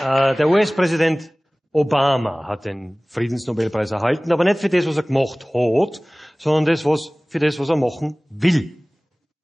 Äh, der US-Präsident Obama hat den Friedensnobelpreis erhalten, aber nicht für das, was er gemacht hat, sondern das, was, für das, was er machen will.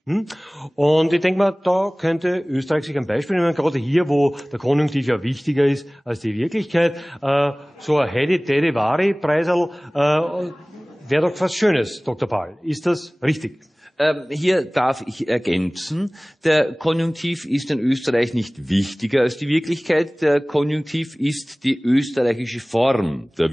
Hm? Und ich denke mal, da könnte Österreich sich ein Beispiel nehmen, gerade hier, wo der Konjunktiv ja wichtiger ist als die Wirklichkeit. Äh, so ein Hedi Dedi Vari Preisel äh, wäre doch was Schönes, Dr. Paul. Ist das richtig? Ähm, hier darf ich ergänzen, der Konjunktiv ist in Österreich nicht wichtiger als die Wirklichkeit. Der Konjunktiv ist die österreichische Form der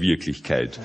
Wirklichkeit.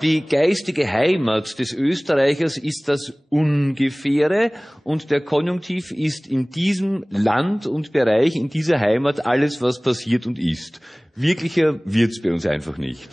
Die geistige Heimat des Österreichers ist das Ungefähre und der Konjunktiv ist in diesem Land und Bereich, in dieser Heimat alles, was passiert und ist. Wirklicher wird's bei uns einfach nicht.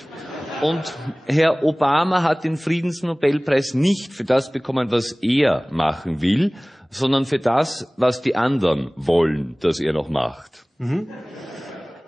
Und Herr Obama hat den Friedensnobelpreis nicht für das bekommen, was er machen will, sondern für das, was die anderen wollen, dass er noch macht. Mhm.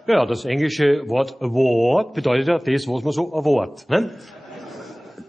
Ja, das englische Wort award bedeutet ja das, was man so award. Ne?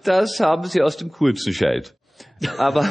Das haben Sie aus dem kurzen Scheid. Aber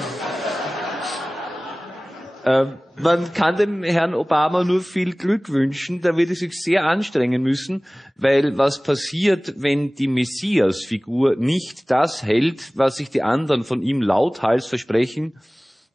man kann dem Herrn Obama nur viel Glück wünschen. Da wird er sich sehr anstrengen müssen, weil was passiert, wenn die Messias-Figur nicht das hält, was sich die anderen von ihm lauthals versprechen,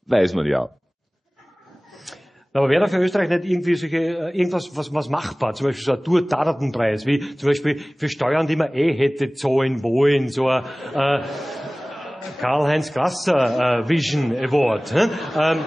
weiß man ja. Aber wäre da für Österreich nicht irgendwie solche, äh, irgendwas was, was machbar? Zum Beispiel so ein Tour-Datenpreis, wie zum Beispiel für Steuern, die man eh hätte zahlen wollen, so ein äh, Karl-Heinz Grasser äh, Vision Award. Ähm,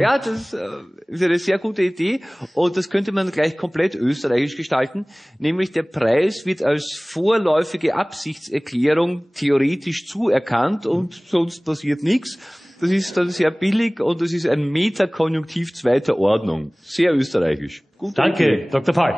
ja, das äh, ist eine sehr gute Idee und das könnte man gleich komplett österreichisch gestalten. Nämlich der Preis wird als vorläufige Absichtserklärung theoretisch zuerkannt und sonst passiert nichts. Das ist dann sehr billig und das ist ein Metakonjunktiv zweiter Ordnung. Sehr österreichisch. Gute Danke, Idee. Dr. Paul.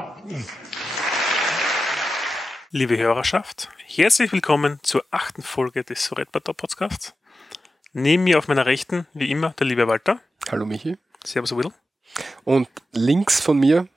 Liebe Hörerschaft, herzlich willkommen zur achten Folge des Soretbator Podcasts. Neben mir auf meiner Rechten, wie immer, der liebe Walter. Hallo Michi. Servus Will. Und links von mir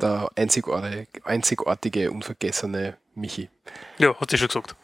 der einzigartige, einzigartige unvergessene Michi. Ja, hat sie schon gesagt.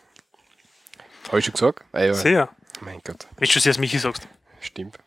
Habe ich schon gesagt? Ah, ja. Sehr. Mein Gott. Wenn du sie als Michi sagst. Stimmt.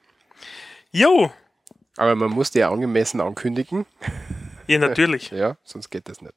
Jo. Aber man muss die ja angemessen ankündigen. Ja, natürlich. ja, sonst geht das nicht.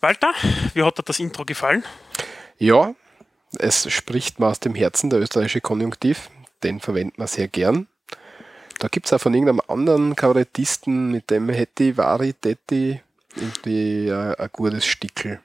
Walter, wie hat dir das Intro gefallen? Ja, es spricht mir aus dem Herzen, der österreichische Konjunktiv. Den verwendet man sehr gern. Da gibt es auch von irgendeinem anderen Kabarettisten, mit dem hätte Vari, Detti irgendwie äh, ein gutes Stickel.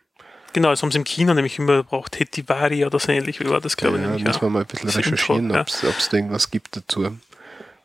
Genau, das haben sie im Kino nämlich immer gebraucht. Hetivari oder so ähnlich, wie war das, glaube ja, ich. Nämlich, müssen wir mal ein bisschen recherchieren, ob es da irgendwas gibt dazu.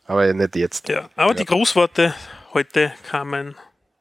Aber nicht jetzt. Ja, aber ja. die Grußworte heute kamen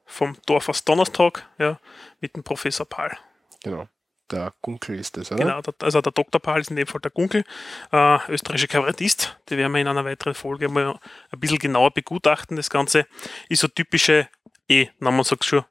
vom Dorf aus Donnerstag, ja, mit dem Professor Paul. Genau. Der Gunkel ist das, oder? Genau, also der Dr. Paul ist in dem Fall der Gunkel, äh, österreichischer Kabarettist. Die werden wir in einer weiteren Folge mal ein bisschen genauer begutachten. Das Ganze ist so typische, eh, na, man sagt schon,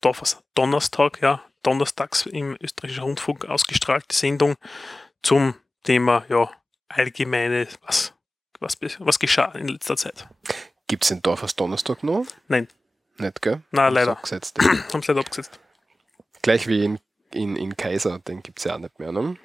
Dorf aus Donnerstag, ja, donnerstags im österreichischen Rundfunk ausgestrahlte Sendung zum Thema ja, allgemeine, was, was, was geschah in letzter Zeit. Gibt es den Dorf aus Donnerstag noch? Nein. Nicht, gell? Nein, leider. Haben sie leider abgesetzt. Gleich wie in, in, in Kaiser, den gibt es ja auch nicht mehr, ne?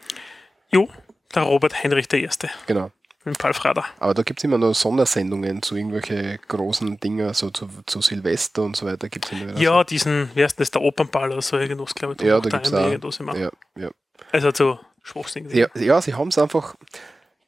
Jo, der Robert Heinrich I. Genau mit Paul Frader. Aber da gibt es immer noch Sondersendungen zu irgendwelche großen Dingen, so zu, zu Silvester und so weiter. Gibt's immer ja, so. diesen, wie heißt das, der Opernball oder so irgendwas, glaube ich. Ja, da gibt es auch. Ja, ja. Also so Schwachsinn. Ja, ja, sie haben es einfach,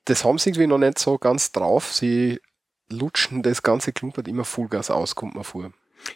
das haben sie irgendwie noch nicht so ganz drauf. Sie lutschen das ganze Klumpert immer Vollgas aus, kommt man vor.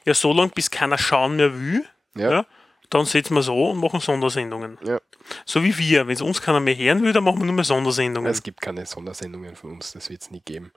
Ja, so lange, bis keiner schauen mehr will. Ja. ja dann setzen wir so und machen Sondersendungen. Ja. So wie wir. Wenn es uns keiner mehr hören will, dann machen wir nur mehr Sondersendungen. Es gibt keine Sondersendungen von uns, das wird es nie geben.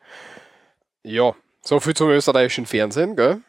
Ja, so viel zum österreichischen Fernsehen, gell?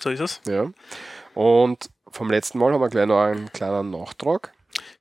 So ist es. Ja. Und vom letzten Mal haben wir gleich noch einen kleinen Nachtrag.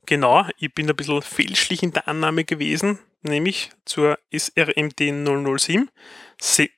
Genau, ich bin ein bisschen fälschlich in der Annahme gewesen, nämlich zur SRMD 007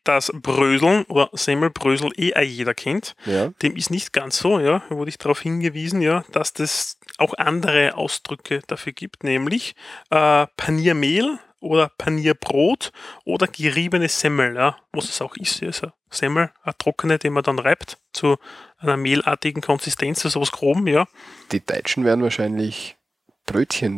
das Bröseln oder Semmelbrösel eh jeder kennt. Ja. Dem ist nicht ganz so, ja. Da wurde ich darauf hingewiesen, ja, dass das auch andere Ausdrücke dafür gibt, nämlich äh, Paniermehl oder Panierbrot oder geriebene Semmel, ja, was es auch ist, also Semmel, eine trockene, die man dann reibt zu einer mehlartigen Konsistenz, also sowas groben, ja. Die Deutschen werden wahrscheinlich Brötchen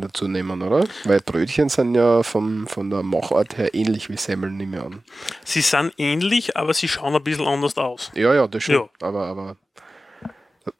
dazu nehmen, oder? Weil Brötchen sind ja vom, von der Machart her ähnlich wie Semmeln, nehme ich an. Sie sind ähnlich, aber sie schauen ein bisschen anders aus. Ja, ja, das schon. Ja. Aber, aber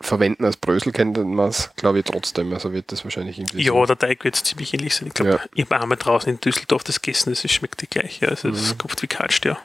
verwenden als Brösel kennt man es, glaube ich, trotzdem. Also wird das wahrscheinlich irgendwie Ja, so. der Teig wird ziemlich ähnlich sein. Ich glaube, Ja. ich habe einmal draußen in Düsseldorf das gegessen, das schmeckt die gleiche. Also das Mhm. kommt wie kaltscht, ja.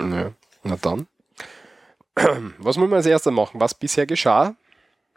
Ja. Na dann. Was muss man als erstes machen? Was bisher geschah?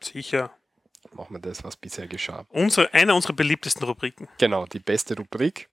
Sicher. Machen wir das, was bisher geschah. Unsere, eine unserer beliebtesten Rubriken. Genau, die beste Rubrik.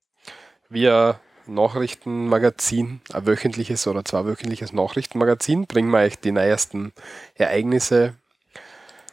Wir Nachrichtenmagazin, ein wöchentliches oder zweiwöchentliches Nachrichtenmagazin, bringen wir euch die neuesten Ereignisse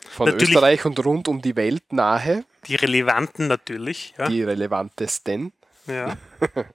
von Natürlich- Österreich und rund um die Welt nahe, Die relevanten natürlich. Ja. die relevantesten. ja.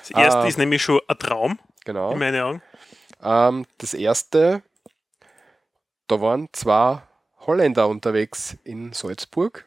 Das erste Ah. ist nämlich schon ein Traum, Genau. in meinen Augen. Ähm, das erste, da waren zwei Holländer unterwegs in Salzburg.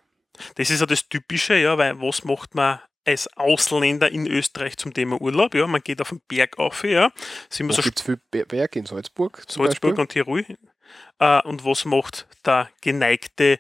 Das ist ja das Typische, ja, weil was macht man als Ausländer in Österreich zum Thema Urlaub? Ja, man geht auf den Berg auf, ja. Sind wir Wo so gibt es viel Be- Berg in Salzburg? Salzburg Beispiel? und Tirol. Äh, und was macht der geneigte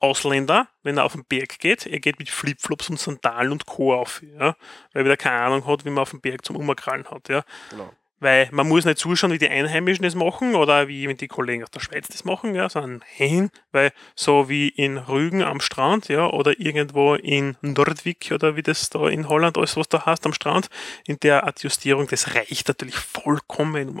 Ausländer, wenn er auf den Berg geht? Er geht mit Flipflops und Sandalen und Co. auf, ja? weil er wieder keine Ahnung hat, wie man auf dem Berg zum Umkrallen hat. Ja? Genau. Weil man muss nicht zuschauen, wie die Einheimischen das machen oder wie die Kollegen aus der Schweiz das machen, ja, sondern hin, weil so wie in Rügen am Strand, ja, oder irgendwo in Nordwijk oder wie das da in Holland alles, was da hast am Strand, in der Adjustierung, das reicht natürlich vollkommen, um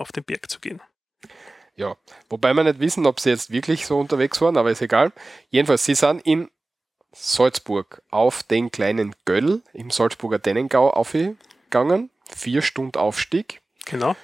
auf den Berg zu gehen. Ja, wobei wir nicht wissen, ob sie jetzt wirklich so unterwegs waren, aber ist egal. Jedenfalls, sie sind in Salzburg auf den kleinen Göll im Salzburger Dennengau aufgegangen. Vier Stunden Aufstieg. Genau.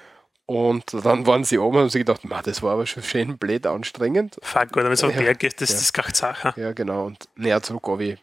Und dann waren sie oben und haben sich gedacht, "Ma, das war aber schon schön blöd anstrengend. Fuck, oder wenn es auf den Ja. Berg geht, das, Ja. das ist gar keine Sache. Ja, genau. Und näher zurück, aber ich,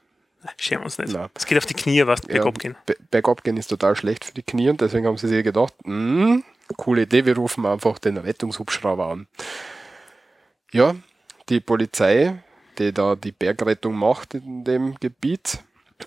Schämen uns nicht. Es geht auf die Knie, was Ja. bergab gehen. Be- bergab gehen ist total schlecht für die Knie und deswegen haben sie sich gedacht, "Hm, coole Idee, wir rufen einfach den Rettungshubschrauber an. Ja, die Polizei, die da die Bergrettung macht in dem Gebiet,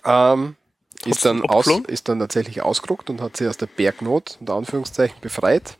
ähm, ist, dann aus, ist dann tatsächlich ausgerückt und hat sie aus der Bergnot, unter Anführungszeichen, befreit.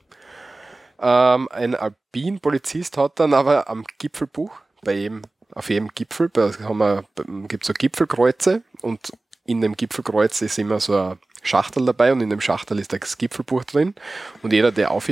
Ähm, ein Alpin-Polizist hat dann aber am Gipfelbuch, bei jedem, auf jedem Gipfel, da haben wir, gibt es so Gipfelkreuze und in dem Gipfelkreuz ist immer so ein Schachtel dabei und in dem Schachtel ist das Gipfelbuch drin und jeder, der auf,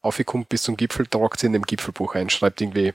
aufkommt bis zum Gipfel, tragt sie in dem Gipfelbuch ein, schreibt irgendwie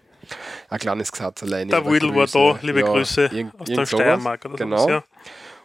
ein kleines Gesatz alleine. Der Wildl war da, liebe Ja, Grüße aus der. Steiermark oder Genau. sowas. Ja.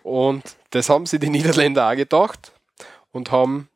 Und das haben sie die Niederländer auch gedacht und haben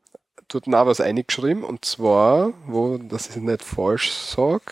dort auch was eingeschrieben und zwar, wo, ich es nicht falsch sage,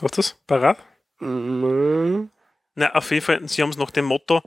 Was ist das? Parat? Mhm. Na, auf jeden Fall, sie haben es nach dem Motto,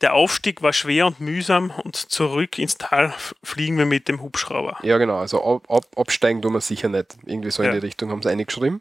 der Aufstieg war schwer und mühsam und zurück ins Tal fliegen wir mit dem Hubschrauber. Ja, genau. Also ab, ab, absteigen tun wir sicher nicht. Irgendwie so in Ja. die Richtung haben sie eingeschrieben.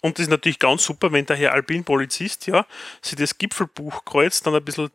Und das ist natürlich ganz super, wenn der Herr Alpin-Polizist, ja, sich das Gipfelbuchkreuz dann ein bisschen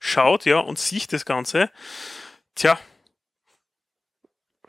durchschaut, ja, und sieht das Ganze. Tja,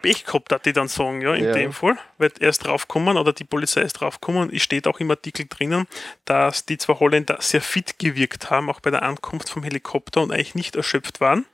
Pech gehabt, hat die dann sagen, ja, in Ja. dem Fall, weil er ist draufgekommen oder die Polizei ist draufgekommen es steht auch im Artikel drinnen, dass die zwei Holländer sehr fit gewirkt haben, auch bei der Ankunft vom Helikopter und eigentlich nicht erschöpft waren.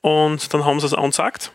Und dann haben sie es ansagt.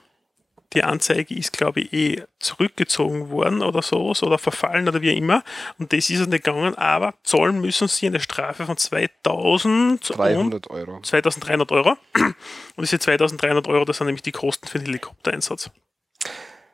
Die Anzeige ist, glaube ich, eh zurückgezogen worden oder sowas oder verfallen oder wie immer. Und das ist es nicht gegangen, aber zahlen müssen sie eine Strafe von 2000 und 300 Euro. 2300 Euro. Und diese 2300 Euro, das sind nämlich die Kosten für den Helikoptereinsatz.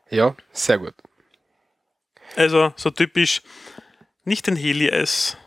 Ja, sehr gut. Also so typisch nicht den Heli als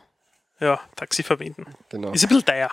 ja, Taxi verwenden. Genau. Ist ein bisschen teuer.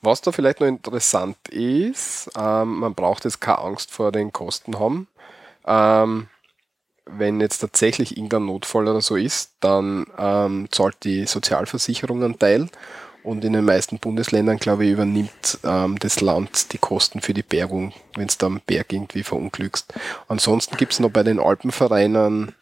Was da vielleicht noch interessant ist, ähm, man braucht jetzt keine Angst vor den Kosten haben. Ähm, wenn jetzt tatsächlich irgendein Notfall oder so ist, dann ähm, zahlt die Sozialversicherung einen Teil und in den meisten Bundesländern, glaube ich, übernimmt ähm, das Land die Kosten für die Bergung, wenn es da am Berg irgendwie verunglückst. Ansonsten gibt es noch bei den Alpenvereinen,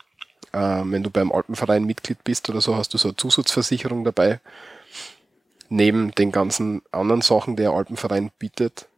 ähm, wenn du beim Alpenverein Mitglied bist oder so, hast du so eine Zusatzversicherung dabei neben den ganzen anderen Sachen, die der Alpenverein bietet.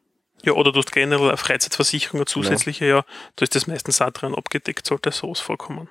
Ja, oder du hast generell eine Freizeitversicherung, eine zusätzliche, ja, da ist das meistens auch dran abgedeckt, sollte sowas vorkommen.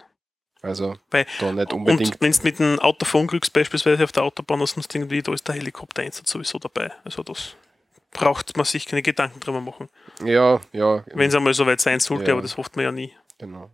Also Weil, da nicht und unbedingt. wenn du mit dem Auto verunglückst, beispielsweise auf der Autobahn oder sonst irgendwie, da ist der Helikoptereinsatz sowieso dabei. Also das braucht man sich keine Gedanken drüber machen. Ja, ja. Wenn es einmal so weit sein sollte, Ja. aber das hofft man ja nie. Genau.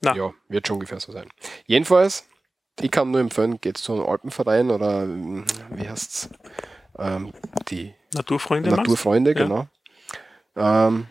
Na. Ja, wird schon ungefähr so sein. Jedenfalls, ich kann nur empfehlen, geht zu einem Alpenverein oder wie heißt's? ähm, die Naturfreunde. meinst? Naturfreunde, Ja. genau. Ähm,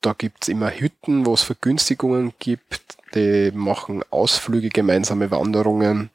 da gibt es immer Hütten, wo es Vergünstigungen gibt. Die machen Ausflüge, gemeinsame Wanderungen,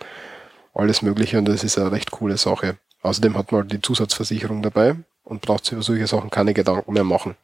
alles Mögliche und das ist eine recht coole Sache. Außerdem hat man halt die Zusatzversicherung dabei und braucht sich über solche Sachen keine Gedanken mehr machen.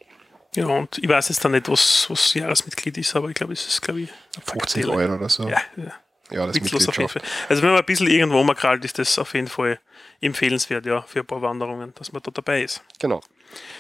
Ja, und ich weiß jetzt da nicht, was, was Jahresmitglied ist, aber ich glaube, es ist, glaube ich, eine 50 Bagatelle. Euro oder so. Ja, ja. Ja das Witzlos auf jeden. Fall. Also wenn man ein bisschen irgendwo mal krallt, ist das auf jeden Fall empfehlenswert, ja, für ein paar Wanderungen, dass man da dabei ist. Genau.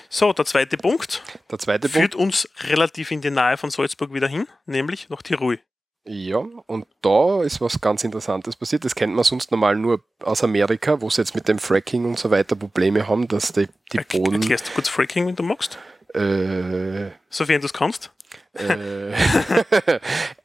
So, der zweite Punkt Der zweite führt Punkt. uns relativ in die Nähe von Salzburg wieder hin, nämlich nach Tirol. Ja, und da ist was ganz Interessantes passiert. Das kennt man sonst normal nur aus Amerika, wo sie jetzt mit dem Fracking und so weiter Probleme haben, dass die, die Boden. Erklärst du kurz Fracking, wenn du magst? Äh, Sofern du es kannst. äh,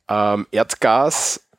ähm,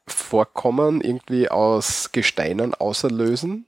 Erdgasvorkommen irgendwie aus Gesteinen außerlösen.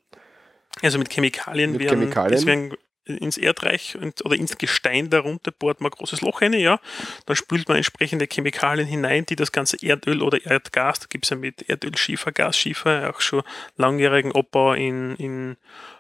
Also mit Chemikalien, Mit werden, Chemikalien. werden ins Erdreich oder ins Gestein darunter bohrt man ein großes Loch rein, ja. Dann spült man entsprechende Chemikalien hinein, die das ganze Erdöl oder Erdgas, da gibt es ja mit Erdöl, Schiefer, Gasschiefer, auch schon langjährigen Abbau in, in,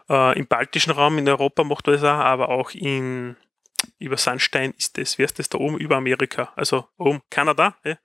äh, im baltischen Raum in Europa macht man das auch, aber auch in über Sandstein ist das, wer ist das da oben über Amerika? Also oben Kanada, ja?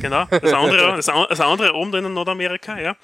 genau. Das andere, das, das andere oben drin in Nordamerika, ja.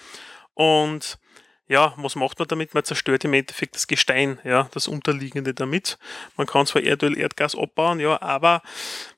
Und ja, was macht man damit? Man zerstört im Endeffekt das Gestein, ja, das Unterliegende damit. Man kann zwar Erdöl, Erdgas abbauen, ja, aber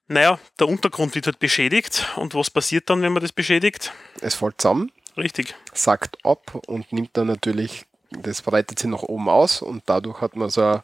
naja, der Untergrund wird halt beschädigt. Und was passiert dann, wenn man das beschädigt? Es fällt zusammen, Richtig. sackt ab und nimmt dann natürlich, das breitet sich nach oben aus und dadurch hat man so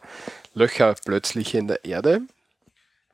Löcher plötzlich in der Erde.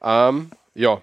Ähm, ja,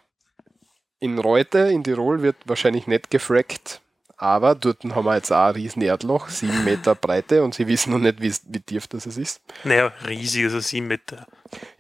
in Reute, in Tirol, wird wahrscheinlich nicht gefrackt, aber dort haben wir jetzt auch ein riesen Erdloch, sieben Meter Breite und sie wissen noch nicht, wie, wie tief das ist. Naja, riesig, also sieben Meter.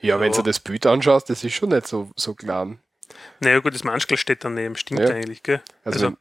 Ja, wenn du das Bild anschaust, das ist schon nicht so, so klein. Naja, gut, das Manschkel steht daneben, stimmt Ja. eigentlich, gell? Also, Also-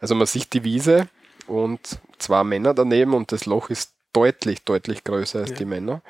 also, man sieht die Wiese und zwei Männer daneben und das Loch ist deutlich, deutlich größer als Ja. die Männer.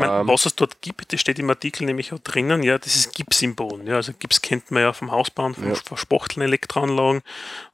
Ich mein, Ähm, was es dort gibt, das steht im Artikel nämlich auch drinnen, ja, das ist Gips im Boden. Ja, also Gips kennt man ja vom Hausbauen, vom Ja. Spachteln, Elektroanlagen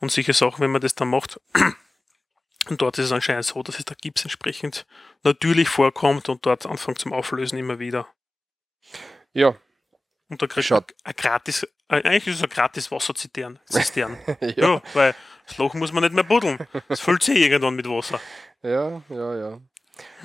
und solche Sachen, wenn man das dann macht. Und dort ist es anscheinend so, dass es der Gips entsprechend natürlich vorkommt und dort anfängt zum Auflösen immer wieder. Ja, Und da kriegt Schaut- man ein gratis, äh, eigentlich ist es ein gratis Wasserzistern. Zistern. ja, ja. weil das Loch muss man nicht mehr buddeln. Es füllt sich irgendwann mit Wasser. ja, ja, ja.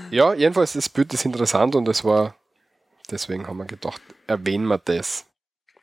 Ja, jedenfalls, das Bild ist interessant und es war, deswegen haben wir gedacht, erwähnen wir das.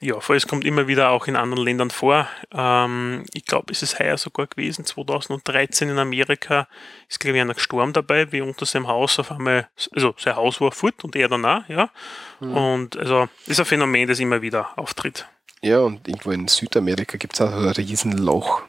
Ja, vor es kommt immer wieder auch in anderen Ländern vor. Ähm, ich glaube, es ist heuer sogar gewesen, 2013 in Amerika ist, glaube ich, einer gestorben dabei, wie unter seinem Haus auf einmal, also sein Haus war fort und er danach, ja. Und also ist ein Phänomen, das immer wieder auftritt. Ja, und irgendwo in Südamerika gibt es auch so ein Riesenloch,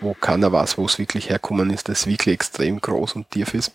wo keiner weiß, wo es wirklich herkommen ist, das wirklich extrem groß und tief ist.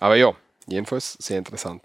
Aber ja, jedenfalls sehr interessant.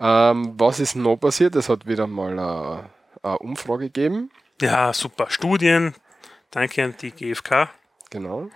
Ähm, was ist noch passiert? Es hat wieder mal eine, eine Umfrage gegeben. Ja, super. Studien, danke an die GfK. Genau.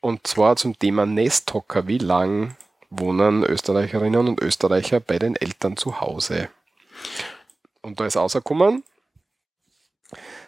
Und zwar zum Thema Nesthocker. Wie lang wohnen Österreicherinnen und Österreicher bei den Eltern zu Hause? Und da ist rausgekommen,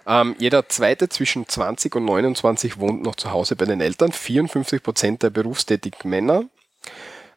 ähm, jeder zweite zwischen 20 und 29 wohnt noch zu Hause bei den Eltern. 54% der berufstätigen Männer.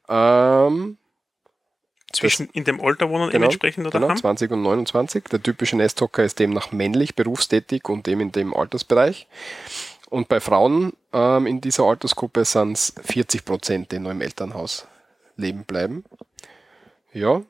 Ähm, Zwischen in dem Alter wohnen Genau, entsprechend oder genau, haben. 20 und 29. Der typische Nesthocker ist demnach männlich, berufstätig und eben in dem Altersbereich. Und bei Frauen ähm, in dieser Altersgruppe sind es 40 Prozent, die nur im Elternhaus leben bleiben. Ja,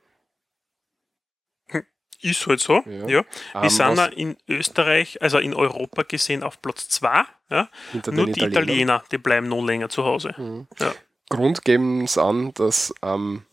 Ist halt so, Ja. ja. Wir ähm, sind was da in Österreich, also in Europa gesehen, auf Platz 2. Ja. Nur die Italienern. Italiener, die bleiben noch länger zu Hause. Mhm. Ja. Grund geben es an, dass ähm,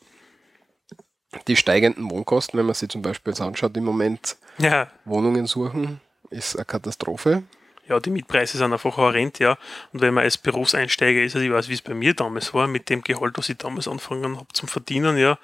die steigenden Wohnkosten, wenn man sich zum Beispiel jetzt anschaut, im Moment Ja, Wohnungen suchen, ist eine Katastrophe. ja, die Mietpreise sind einfach horrend, ja. Und wenn man als Berufseinsteiger ist, also ich weiß, wie es bei mir damals war, mit dem Gehalt, was ich damals angefangen habe zum Verdienen, ja,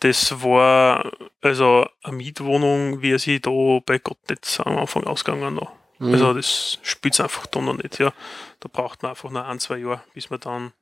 das war also eine Mietwohnung, wie sie da bei Gott nicht am Anfang ausgegangen noch. Mhm. Also das spielt es einfach da noch nicht, ja. Da braucht man einfach noch ein, zwei Jahre, bis man dann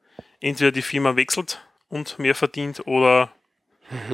entweder die Firma wechselt und mehr verdient oder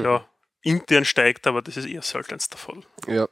ja, intern steigt, aber das ist eher selten der Fall. Ja.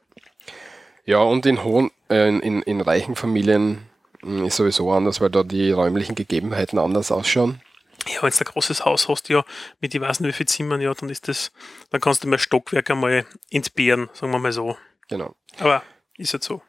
Ja, und in hohen, äh, in, in, reichen Familien mh, ist sowieso anders, weil da die räumlichen Gegebenheiten anders ausschauen. Ja, wenn du ein großes Haus hast, ja, mit ich weiß nicht wie viel Zimmern, ja, dann ist das, dann kannst du mal Stockwerk einmal entbehren, sagen wir mal so. Genau. Aber ist jetzt so.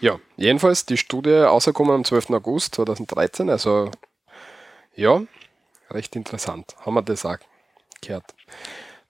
Ja, jedenfalls die Studie rausgekommen am 12. August 2013, also ja, recht interessant. Haben wir das auch gehört.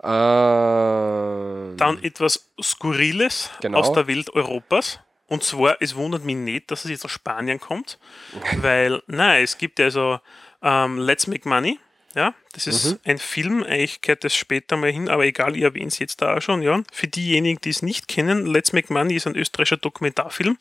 Äh, Dann etwas Skurriles Genau. aus der Welt Europas. Und zwar, es wundert mich nicht, dass es jetzt aus Spanien kommt, weil, nein, es gibt ja also ähm, Let's Make Money. Ja, das ist Mhm. ein Film, ich kehrt das später mal hin, aber egal, ich erwähne es jetzt da auch schon, ja. Für diejenigen, die es nicht kennen, Let's Make Money ist ein österreichischer Dokumentarfilm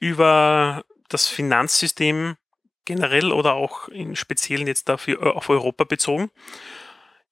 über das Finanzsystem generell oder auch im Speziellen jetzt dafür äh, auf Europa bezogen.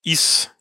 Ist,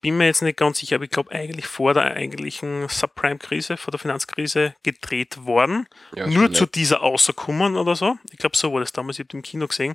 bin mir jetzt nicht ganz sicher, aber ich glaube eigentlich vor der eigentlichen Subprime-Krise, vor der Finanzkrise gedreht worden. ja, Nur zu dieser außerkommen oder so. Ich glaube, so war das damals, ich habe im Kino gesehen.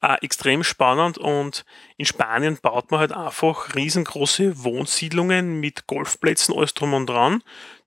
Äh, extrem spannend und in Spanien baut man halt einfach riesengroße Wohnsiedlungen mit Golfplätzen, alles drum und dran,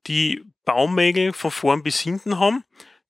die Baumägel von vorn bis hinten haben,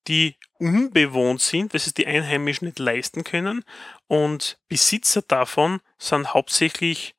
die unbewohnt sind, weil es die Einheimischen nicht leisten können. Und Besitzer davon sind hauptsächlich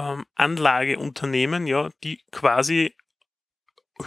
ähm, Anlageunternehmen, ja, die quasi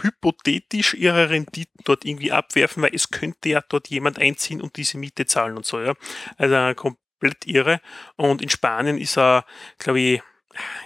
hypothetisch ihre Renditen dort irgendwie abwerfen, weil es könnte ja dort jemand einziehen und diese Miete zahlen und so, ja. Also komplett irre. Und in Spanien ist er, glaube ich,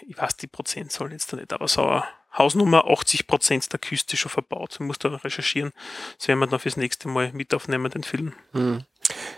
ich weiß die Prozentzahl jetzt da nicht, aber so eine Hausnummer 80 Prozent der Küste schon verbaut. Ich muss da recherchieren. Das werden wir dann fürs nächste Mal mit aufnehmen, den Film. Hm.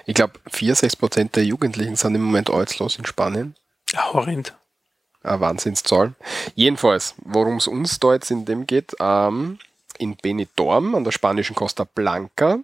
Ich glaube, 4, 6 Prozent der Jugendlichen sind im Moment arbeitslos in Spanien. Ja, horrend. Eine Wahnsinnszahl. Jedenfalls, worum es uns da jetzt in dem geht, ähm, in Benidorm an der spanischen Costa Blanca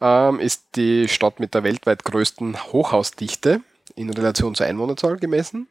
ähm, ist die Stadt mit der weltweit größten Hochhausdichte in Relation zur Einwohnerzahl gemessen.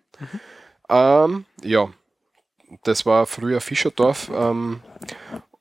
Ähm, ja, das war früher Fischerdorf, ähm,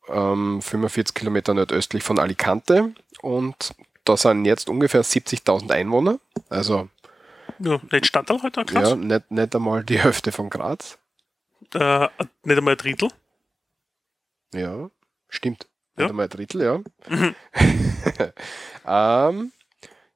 ähm, 45 Kilometer nordöstlich von Alicante und da sind jetzt ungefähr 70.000 Einwohner, also Ja, nicht Stadtteil heute, Graz? ja, nicht, nicht einmal die Hälfte von Graz. Äh, nicht einmal ein Drittel. Ja, stimmt. Ja. Nicht einmal ein Drittel, ja. Mhm. ähm,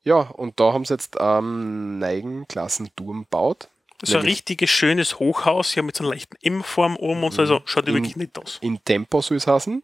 ja, und da haben sie jetzt ähm, Neigenklassenturm gebaut. Das ist ein richtiges, schönes Hochhaus, ja, mit so einer leichten M-Form oben und so, also schaut ja In- wirklich nicht aus. In Tempo soll es heißen.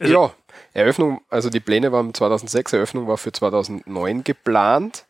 Also- ja, Eröffnung, also die Pläne waren 2006, Eröffnung war für 2009 geplant.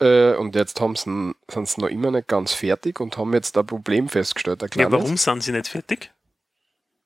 Äh, und jetzt haben sie, sind sie noch immer nicht ganz fertig und haben jetzt ein Problem festgestellt. Ein Ja, warum sind sie nicht fertig?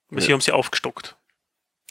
Weil sie haben sie aufgestockt.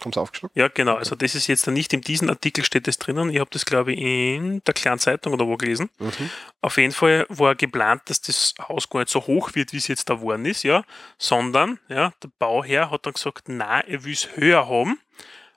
Haben sie aufgeschlagen? Ja, genau. Also das ist jetzt nicht in diesem Artikel steht das drinnen. Ich habe das, glaube ich, in der kleinen Zeitung oder wo gelesen. Mhm. Auf jeden Fall war geplant, dass das Haus gar nicht so hoch wird, wie es jetzt da geworden ist, ja, sondern ja, der Bauherr hat dann gesagt, na, er will es höher haben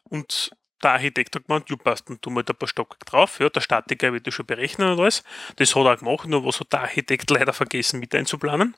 und der Architekt hat gemeint, ja passt, dann tun wir da ein paar Stock drauf, ja, der Statiker wird das schon berechnen und alles. Das hat er gemacht, nur was hat der Architekt leider vergessen mit einzuplanen.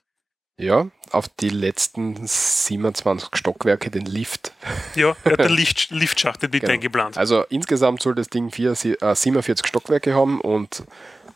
Ja, auf die letzten 27 Stockwerke den Lift. Ja, er hat den Lift, Liftschacht mit Genau. eingeplant. Also insgesamt soll das Ding vier, äh, 47 Stockwerke haben und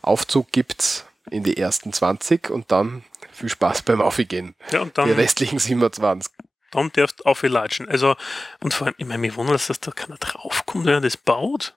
Aufzug gibt es in die ersten 20 und dann viel Spaß beim Aufgehen. Ja, und Die dann, restlichen 27. dann darfst du auflatschen. Also, und vor allem, ich meine, mir wundert, dass da keiner draufkommt, wenn er das baut.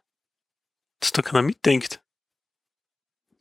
Dass da keiner mitdenkt.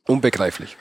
Unbegreiflich.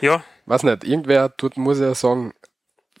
Ja, Weiß nicht, irgendwer tut, muss ja sagen,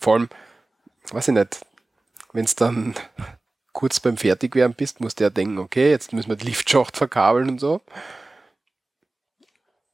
vor allem, weiß ich nicht, wenn es dann kurz beim Fertigwerden bist, musst du ja denken, okay, jetzt müssen wir die Liftschacht verkabeln und so.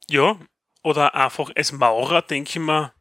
ja. Oder einfach als Maurer denke ich mir,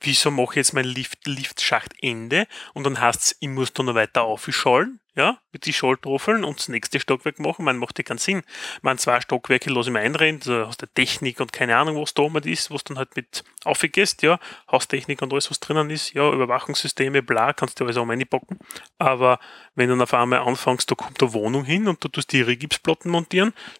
wieso mache ich jetzt mein Lift, Liftschachtende und dann heißt es, ich muss da noch weiter aufschallen, ja, mit die Schalltoffeln und das nächste Stockwerk machen, man macht ja keinen Sinn. Man zwei Stockwerke lasse ich mir einrennen, da hast du Technik und keine Ahnung, was da oben ist, was dann halt mit aufgehst, ja, Haustechnik und alles, was drinnen ist, ja, Überwachungssysteme, bla, kannst du alles auch reinpacken. Aber wenn du dann auf einmal anfängst, da kommt eine Wohnung hin und du tust die Rigipsplatten montieren,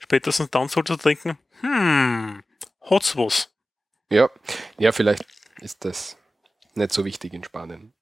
spätestens dann solltest du denken, hm, hat's was. Ja, ja, vielleicht ist das nicht so wichtig in Spanien.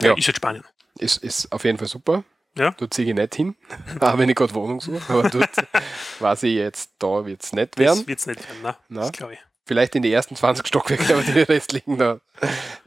Ja, Ja. ist halt Spanien. Ist, ist auf jeden Fall super. Ja. Dort ziehe ich nicht hin, auch wenn ich gerade Wohnung suche. Aber dort weiß ich jetzt, da wird es nicht werden. Das wird's nicht werden, ne? Na. Das glaube ich. Vielleicht in die ersten 20 Stockwerke, aber die restlichen da.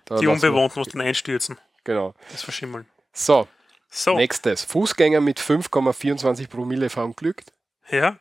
da Die Unbewohnten mussten einstürzen. Genau. Das verschimmeln. So, So, nächstes. Fußgänger mit 5,24 Promille verunglückt. ja.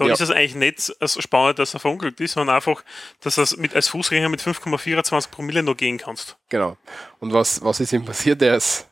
Da Ja. ist es eigentlich nicht so spannend, dass er verunglückt ist, sondern einfach, dass du mit, als Fußgänger mit 5,24 Promille noch gehen kannst. Genau. Und was, was ist ihm passiert? Er ist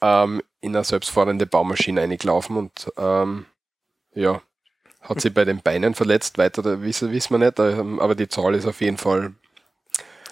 ähm, in eine selbstfahrende Baumaschine eingelaufen und ähm, ja, hat sich bei den Beinen verletzt. Weiter wissen, wissen wir nicht, ähm, aber die Zahl ist auf jeden Fall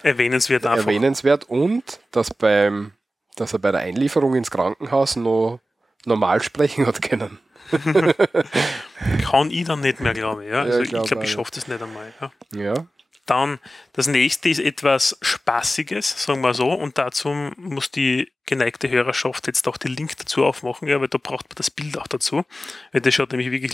Erwähnenswert einfach. erwähnenswert und dass, beim, dass er bei der Einlieferung ins Krankenhaus noch normal sprechen hat können. Kann ich dann nicht mehr, glaube ich. Ja? Ja, Also ich ich glaub glaube, ich auch, schaffe das nicht einmal. Ja. Ja, Dann das nächste ist etwas Spaßiges, sagen wir so, und dazu muss die geneigte Hörerschaft jetzt auch den Link dazu aufmachen, ja, weil da braucht man das Bild auch dazu. Weil das schaut nämlich wirklich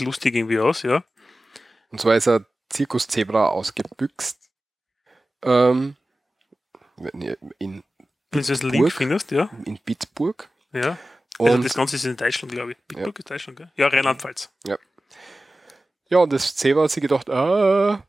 lustig irgendwie aus, ja. und zwar ist er Zirkuszebra ausgebüxt. Ähm, in, Wenn du das? Link findest, ja. in Pittsburgh. ja. Also Und das Ganze ist in Deutschland, glaube ich. Bitburg ist Deutschland, gell? Ja, Rheinland-Pfalz. Ja, und das Zebra hat sich gedacht, ah,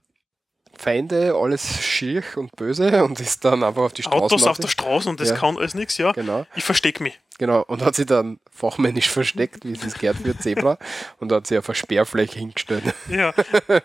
Feinde, alles schier und böse und ist dann einfach auf die Straße. Autos auf der Straße und das Ja. kann alles nichts, ja. Genau, Ich verstecke mich. genau. Und hat sie dann fachmännisch versteckt, wie es sich gehört für Zebra und hat sie auf eine Sperrfläche hingestellt. Ja.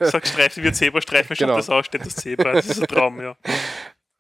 Sag Streifen wie Zebra, Streifen schaut Genau. das aus, steht das Zebra. Das ist ein Traum, ja.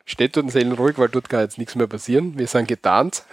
Steht dort seelenruhig, weil dort kann jetzt nichts mehr passieren. Wir sind getarnt.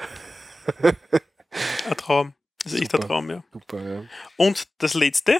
Ein Traum. Das ist echt ein. Traum, ja. Super, ja. Und das letzte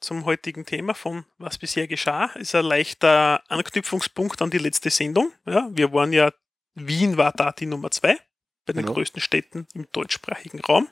zum heutigen Thema von was bisher geschah, ist ein leichter Anknüpfungspunkt an die letzte Sendung. Ja, wir waren ja, Wien war da die Nummer zwei bei den Ja. größten Städten im deutschsprachigen Raum.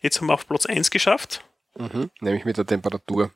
Jetzt haben wir auf Platz 1 geschafft. Mhm. Nämlich mit der Temperatur.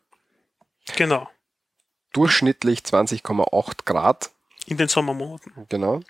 Genau. Durchschnittlich 20,8 Grad, In den Sommermonaten. genau,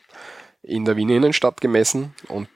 in der Wiener Innenstadt gemessen und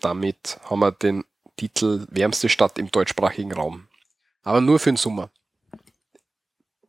damit haben wir den Titel wärmste Stadt im deutschsprachigen Raum. Aber nur für den Sommer.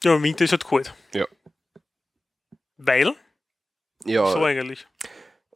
Ja, im Winter ist halt kalt. Ja. Weil, Ja, so eigentlich.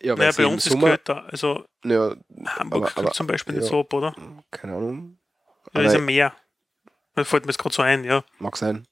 ja Naja, bei uns ist Sommer, kälter. Also ja, Hamburg Aber- aber- zum Beispiel nicht ja. so ab, oder? keine Ahnung, Da ist ein Meer. Das fällt mir jetzt gerade so ein, ja. mag sein.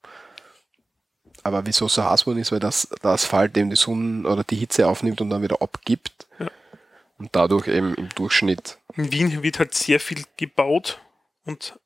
Aber wieso so heiß worden ist, weil das, der Asphalt eben die Sonne oder die Hitze aufnimmt und dann wieder abgibt. Ja. Und dadurch eben im Durchschnitt. In Wien wird halt sehr viel gebaut und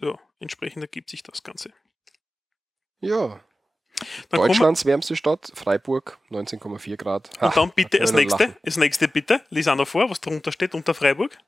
ja, entsprechend ergibt sich das Ganze. Ja. Dann Deutschlands wärmste Stadt, Freiburg, 19,4 Grad. wir, und dann bitte da das nächste, lachen. das nächste bitte, lies auch noch vor, was drunter steht unter Freiburg.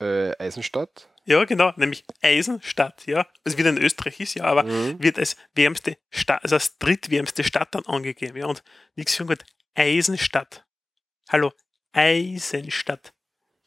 Äh, Eisenstadt. Ja, genau, nämlich Eisenstadt, ja. Also wieder in Österreich ist, ja, aber Mhm. wird als wärmste Stadt, also als drittwärmste Stadt dann angegeben, ja. Und nichts für gut, Eisenstadt. Hallo, Eisenstadt.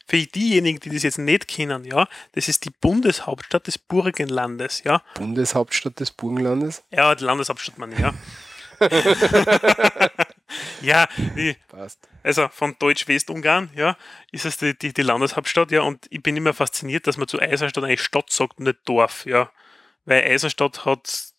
Für diejenigen, die das jetzt nicht kennen, ja, das ist die Bundeshauptstadt des Burgenlandes, ja. Bundeshauptstadt des Burgenlandes. Ja, die Landeshauptstadt, meine ich, ja. ja, die, Passt. also von Deutsch-Westungarn, ja, ist es die, die, die Landeshauptstadt, ja, und ich bin immer fasziniert, dass man zu Eisenstadt eigentlich Stadt sagt und nicht Dorf, ja. Weil Eisenstadt hat,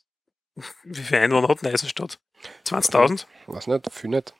wie viele Einwohner hat eine Eisenstadt? 20.000? Weiß nicht, viel nicht.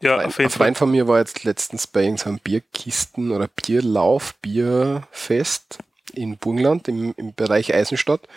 Ja, Ein, auf jeden ein Fall. Freund von mir war jetzt letztens bei irgendeinem Bierkisten- oder Bierlauf, Bierfest in Burgenland im, im Bereich Eisenstadt.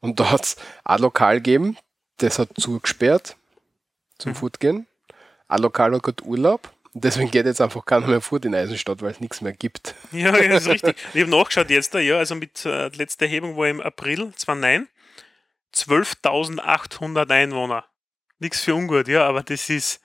Und da hat es ein Lokal gegeben, das hat zugesperrt zum Mhm. Fortgehen. Ein Lokal hat gerade Urlaub. Und deswegen geht jetzt einfach keiner mehr fort in Eisenstadt, weil es nichts mehr gibt. Ja, das ist richtig. Ich habe nachgeschaut jetzt, ja, also mit äh, der letzten Erhebung war im April 2009 12.800 Einwohner. Nichts für ungut, ja, aber das ist,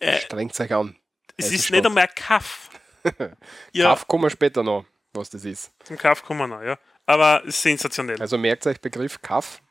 äh, Strengt euch an. es ist Eisenstadt. nicht einmal ein Kaff. Ja, Kauf kommen wir später noch, was das ist. zum Kaff kommen wir noch, ja. Aber ist sensationell. Also merkt euch Begriff Kaff.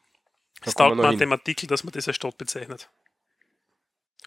Es taugt mir an dem Artikel, dass man das als Stadt bezeichnet.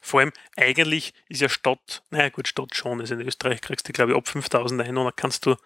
Vor allem, eigentlich ist ja Stadt, naja gut, Stadt schon, also in Österreich kriegst du, glaube ich, ab 5000 Einwohner kannst du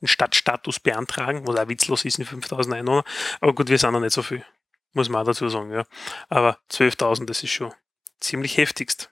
einen Stadtstatus beantragen, was auch witzlos ist mit 5000 Einwohner. Aber gut, wir sind noch nicht so viel, muss man auch dazu sagen, ja. Aber 12.000, das ist schon ziemlich heftigst.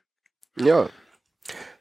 Ja.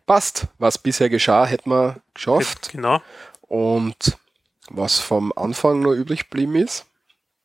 Passt. Was bisher geschah, hätten wir geschafft. Genau. Und was vom Anfang noch übrig geblieben ist,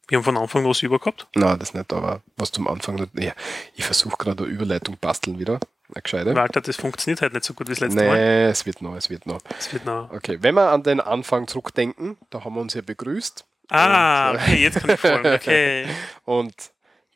Wir haben von Anfang was über gehabt. na, das nicht, aber was zum Anfang noch, ja, ich versuche gerade eine Überleitung basteln wieder. Eine gescheite. Walter, das funktioniert halt nicht so gut wie das letzte Mal. Nee, es wird noch, es wird noch. Das wird noch. Okay, wenn wir an den Anfang zurückdenken, da haben wir uns ja begrüßt. Ah, Und, äh, okay, jetzt kann ich folgen. Okay. Und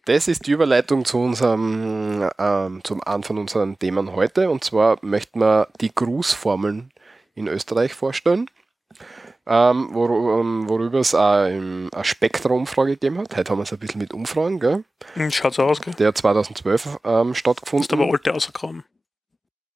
das ist die Überleitung zu unserem, ähm, zum Anfang unseren Themen heute. Und zwar möchten wir die Grußformeln in Österreich vorstellen. ähm, wor ähm, worüber es auch im, eine Spektra-Umfrage gegeben hat. Heute haben wir es ein bisschen mit Umfragen, gell? Hm, Schaut so aus, gell? Der hat 2012 ähm, stattgefunden. hast aber alte rausgekommen.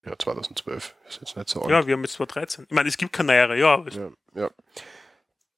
ja, 2012. Ist jetzt nicht so alt. Ja, wir haben jetzt 2013. Ich meine, es gibt keine neuere, ja. Ja, ja.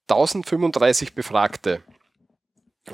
1035 Befragte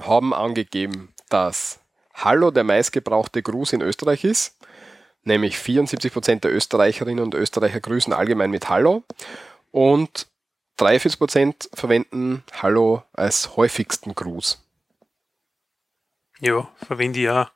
haben angegeben, dass Hallo der meistgebrauchte Gruß in Österreich ist. Nämlich 74% der Österreicherinnen und Österreicher grüßen allgemein mit Hallo. Und 43% verwenden Hallo als häufigsten Gruß. Ja, verwende ich ja.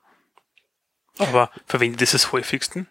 Aber verwende ich das als häufigsten?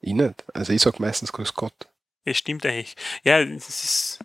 Ich nicht. Also ich sage meistens Grüß Gott. Es stimmt eigentlich. Ja, das ist,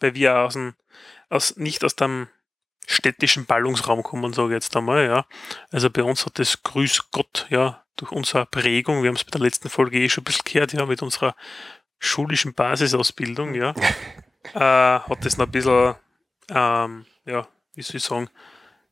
weil wir aus dem, aus, nicht aus dem städtischen Ballungsraum kommen, sage ich jetzt einmal, ja. Also bei uns hat das Grüß Gott, ja, durch unsere Prägung, wir haben es bei der letzten Folge eh schon ein bisschen gehört, ja, mit unserer schulischen Basisausbildung, ja, äh, hat das noch ein bisschen, ähm, ja, wie soll ich sagen,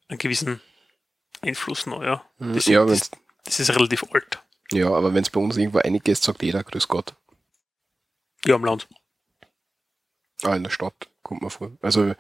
einen gewissen Einfluss noch, ja. Das, ja, das, das ist relativ alt, ja, aber wenn es bei uns irgendwo einiges sagt jeder Grüß Gott. ja, am Land. Ah, in der Stadt kommt man vor. Also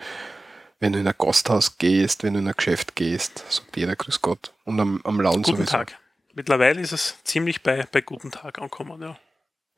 wenn du in ein Gasthaus gehst, wenn du in ein Geschäft gehst, sagt jeder Grüß Gott. Und am, am Laun Guten sowieso. Tag. Mittlerweile ist es ziemlich bei, bei Guten Tag angekommen, ja.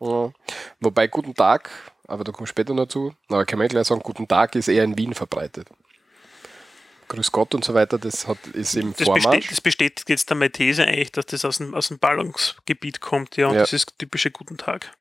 Ja. Wobei Guten Tag, aber da komme ich später noch zu, aber kann man gleich sagen, Guten Tag ist eher in Wien verbreitet. Grüß Gott und so weiter, das hat, ist im Das, Vormarsch. bestätigt, das bestätigt jetzt meine These eigentlich, dass das aus dem, aus dem Ballungsgebiet kommt, ja. Und Ja. das ist typische Guten Tag.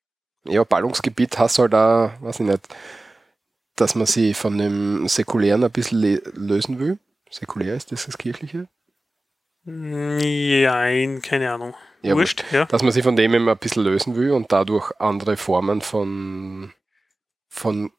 Ja, Ballungsgebiet hast halt auch, weiß ich nicht, dass man sich von dem Säkulären ein bisschen lösen will. Säkulär ist das das Kirchliche? Nein, keine Ahnung. Ja, Wurscht, ja. dass man sich von dem immer ein bisschen lösen will und dadurch andere Formen von, von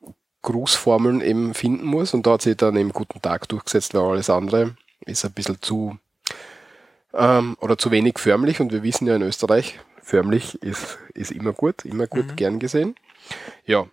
Grußformeln eben finden muss. Und da hat sich dann eben Guten Tag durchgesetzt, weil alles andere ist ein bisschen zu ähm, oder zu wenig förmlich. Und wir wissen ja in Österreich, förmlich ist, ist immer gut, immer gut Mhm. gern gesehen. Ja.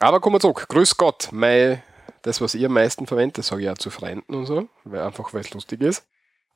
Aber kommen wir zurück. Grüß Gott, mein, das, was ihr am meisten verwendet, sage ich auch zu Freunden und so, weil einfach weil es lustig ist.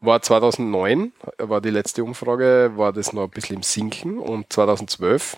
War 2009, war die letzte Umfrage, war das noch ein bisschen im Sinken und 2012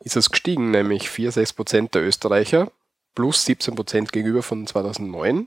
ist es gestiegen, nämlich 4,6% der Österreicher plus 17% gegenüber von 2009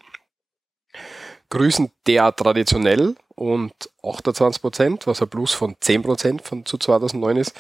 grüßen derart traditionell und 28%, was ein Plus von 10% von zu 2009 ist,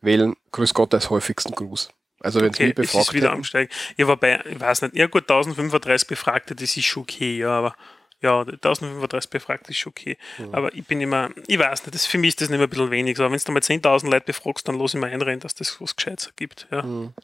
wählen Grüß Gott als häufigsten Gruß. Also wenn es Okay, mich es ist befragt wieder hätten, am Steigen. Ja, wobei, ich weiß nicht, ja gut, 1035 Befragte, das ist schon okay, ja, aber ja, 1035 Befragte ist schon okay. Aber ich bin immer, ich weiß nicht, das, für mich ist das nicht mehr ein bisschen wenig. Aber wenn du mal 10.000 Leute befragst, dann los ich mal einrennen, dass das was Gescheites gibt. Ja. Mhm.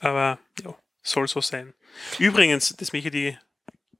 Aber ja, soll so sein. Übrigens, das möchte ich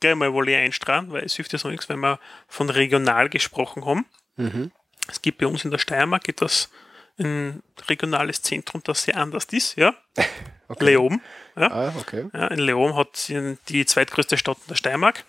gleich mal wohl einstrahlen, weil es hilft ja so nichts, wenn wir von regional gesprochen haben. Mhm. Es gibt bei uns in der Steiermark etwas, ein regionales Zentrum, das sehr anders ist, ja. Okay. Leoben. Ja. Ah, okay. Ja, in Leoben hat die zweitgrößte Stadt in der Steiermark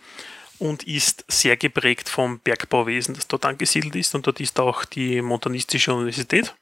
und ist sehr geprägt vom Bergbauwesen, das dort angesiedelt ist. Und dort ist auch die Montanistische Universität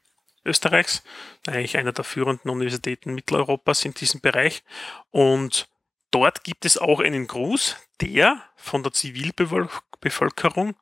Österreichs, eigentlich einer der führenden Universitäten Mitteleuropas in diesem Bereich. Und dort gibt es auch einen Gruß, der von der Zivilbevölkerung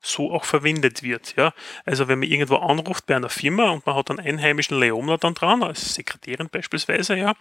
so auch verwendet wird. Ja? Also wenn man irgendwo anruft bei einer Firma und man hat einen einheimischen Leomler dann dran, als Sekretärin beispielsweise, ja,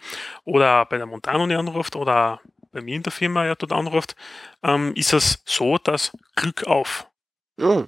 oder bei der Montanuni anruft oder bei mir in der Firma ja dort anruft, ähm, ist es so, dass Glück auf Mhm.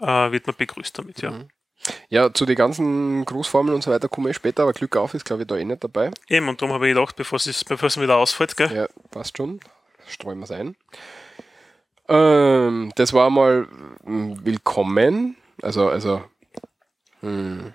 äh, wird man begrüßt damit, ja. Mhm. Ja, zu den ganzen Grußformeln und so weiter komme ich später, aber Glück auf ist, glaube ich, da eh nicht dabei. Eben, und darum habe ich gedacht, bevor es, bevor es wieder ausfällt, gell? Ja, passt schon. Streuen wir es ein. Ähm, das war mal mm, willkommen. Also, also, hm,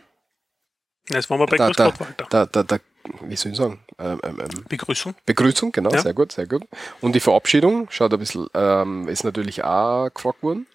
Jetzt waren wir bei Da- Grüß Gott, Walter. da, da, da, wie soll ich sagen? Ähm, ähm, ähm, Begrüßung. Begrüßung, genau, Ja. sehr gut, sehr gut. Und die Verabschiedung, schaut ein bisschen, ähm, ist natürlich auch gefragt worden.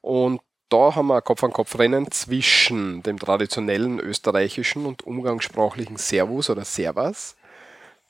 Und da haben wir ein Kopf-an-Kopf-Rennen zwischen dem traditionellen österreichischen und umgangssprachlichen Servus oder Servas.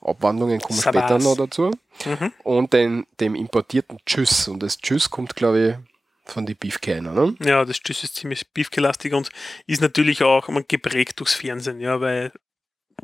Abwandlungen kommen Servus. später noch dazu. Mhm. Und den, dem importierten Tschüss. Und das Tschüss kommt, glaube ich, von die Beefkiner. Ne? Ja, das Tschüss ist ziemlich beefgelastig und ist natürlich auch man, geprägt durchs Fernsehen, ja, weil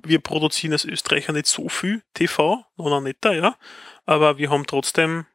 wir produzieren als Österreicher nicht so viel TV, noch nicht da, ja, aber wir haben trotzdem,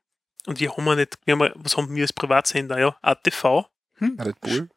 und die haben wir nicht, wir haben, ja- was haben wir als Privatsender, ja, ATV, hm? Red Bull.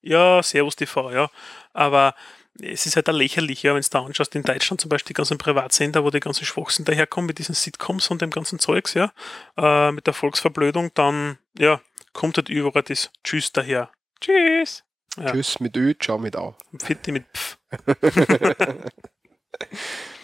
Ja, Servus TV, ja. Aber es ist halt auch lächerlich, ja, wenn du da anschaust, in Deutschland zum Beispiel die ganzen Privatsender, wo die ganzen Schwachsinn daherkommen mit diesen Sitcoms und dem ganzen Zeugs, ja, äh, mit der Volksverblödung, dann, ja, kommt halt überall das Tschüss daher. Tschüss. Ja. Tschüss mit Ö, ciao mit Au. Fitti mit Pf.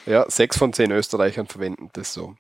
Ja, sechs von zehn Österreichern verwenden das so.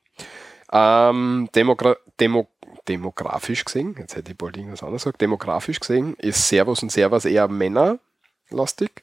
Ähm, Demogra Demo demografisch gesehen, jetzt hätte ich bald irgendwas anderes gesagt, demografisch gesehen ist Servus und Servus eher männerlastig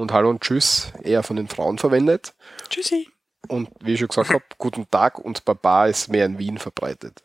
und Hallo und Tschüss eher von den Frauen verwendet. Tschüssi. Und wie ich schon gesagt habe, Guten Tag und Baba ist mehr in Wien verbreitet.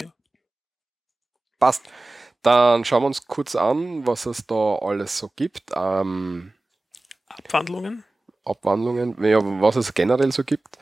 Ja. Passt. Dann schauen wir uns kurz an, was es da alles so gibt. Ähm, Abwandlungen. Abwandlungen, ja, was es generell so gibt.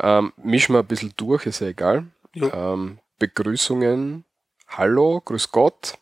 Ähm, mischen wir ein bisschen durch, ist ja egal. Ja. Ähm, Begrüßungen, Hallo, Grüß Gott.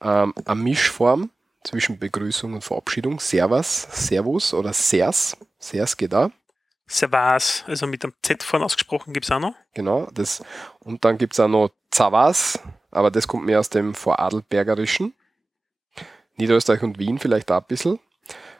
Ähm, eine Mischform zwischen Begrüßung und Verabschiedung. Servus, Servus oder Sers. Sers geht auch. Servas, also mit dem Z vorne ausgesprochen, gibt es auch noch. Genau. Das, und dann gibt es auch noch Zavas, aber das kommt mehr aus dem Vorarlbergerischen. Niederösterreich und Wien vielleicht auch ein bisschen.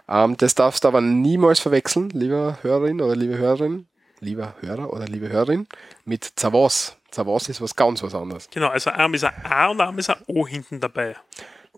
Ähm, das darfst du aber niemals verwechseln, lieber Hörerin oder liebe Hörerin, lieber Hörer oder liebe Hörerin, mit Zavas. Zavas ist was ganz was anderes. Genau, also Arm ist ein A und Arm ist ein O hinten dabei.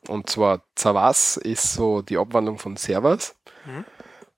Und zwar Zavas ist so die Abwandlung von Servas. Mhm.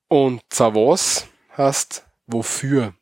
Und Zavas heißt wofür.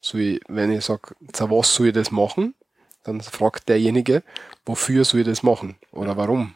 Soll ich, wenn ich sage, Zavas soll ich das machen, dann fragt derjenige, wofür soll ich das machen oder warum.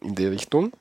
In die Richtung.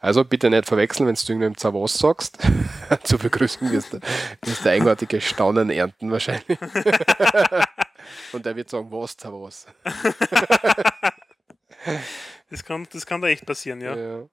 Also bitte nicht verwechseln, wenn du irgendeinem Zavas sagst. Zur Begrüßung wirst du, wirst du eigenartige Staunen ernten wahrscheinlich. Und er wird sagen, was Zavas. Das kann, das kann da echt passieren, ja. Ja.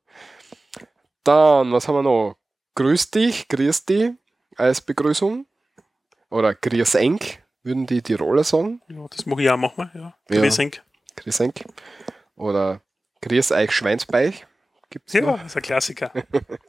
Dann, was haben wir noch? Grüß dich, grüß dich als Begrüßung. Oder grüß eng, würden die Tiroler sagen. ja das mache ich auch manchmal, ja. Ja. Grüß Enk. Grüß eng. Oder grüß euch Schweinsbeich. Gibt's Ja, noch? das ist ein Klassiker.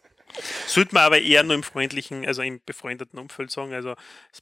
Sollte man aber eher nur im freundlichen, also im befreundeten Umfeld sagen. Also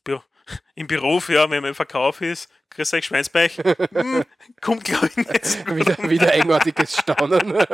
im Büro, ja, wenn man im Verkauf ist, grüß euch Schweinsbeich, hm, kommt glaube ich nicht so wieder, wieder eigenartiges Staunen.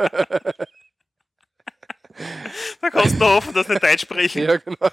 Da kannst du nur hoffen, dass du nicht Deutsch sprechen. ja, genau.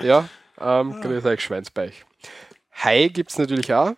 ja, ähm, grüß euch Schweinsbeich. Hi gibt's natürlich auch.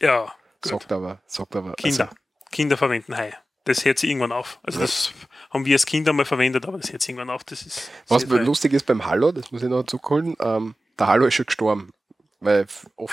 Ja, gut. Sagt aber, sagt aber. Kinder. Kinder verwenden Hai. Das hört sich irgendwann auf. Also das haben wir als Kinder mal verwendet, aber das hört sich irgendwann auf. Das ist Was lustig ist beim Hallo, das muss ich noch zurückholen, ähm, der Hallo ist schon gestorben. Weil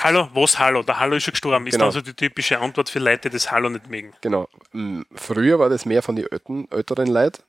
Hallo, was Hallo? Der Hallo ist schon gestorben. Ist Genau. dann so die typische Antwort für Leute, die das Hallo nicht mögen. genau. Früher war das mehr von den älteren, Leuten.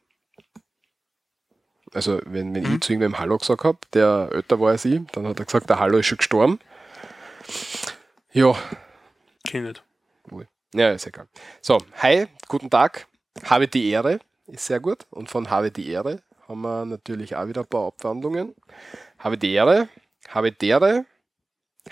Also, wenn, wenn Mhm. ich zu irgendwem Hallo gesagt habe, der älter war als ich, dann hat er gesagt, der Hallo ist schon gestorben. Ja, Kenn ich nicht. Ja, ist egal. So, hi, guten Tag, habe die Ehre, ist sehr gut. Und von habe die Ehre haben wir natürlich auch wieder ein paar Abwandlungen. Habe die Ehre, habe dere,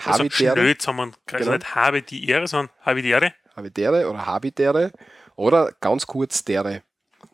Also habe dere. schnell zusammen. Also Genau. nicht habe die Ehre, sondern habe die Ehre. Habitäre oder Habitäre oder ganz kurz dere.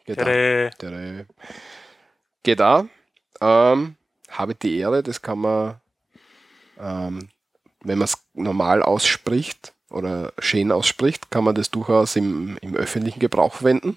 Geht auch. Ehre. Dere. Geht auch. Ähm, habe die Ehre, das kann man, ähm, wenn man es normal ausspricht oder schön ausspricht, kann man das durchaus im, im öffentlichen Gebrauch verwenden.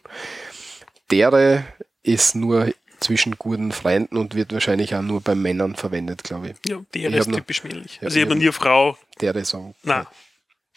Dere ist nur zwischen guten Freunden und wird wahrscheinlich auch nur bei Männern verwendet, glaube ich. Ja, die Ich ist typisch männlich. Ja, also ich habe noch nie eine Frau, Dere sagen. na,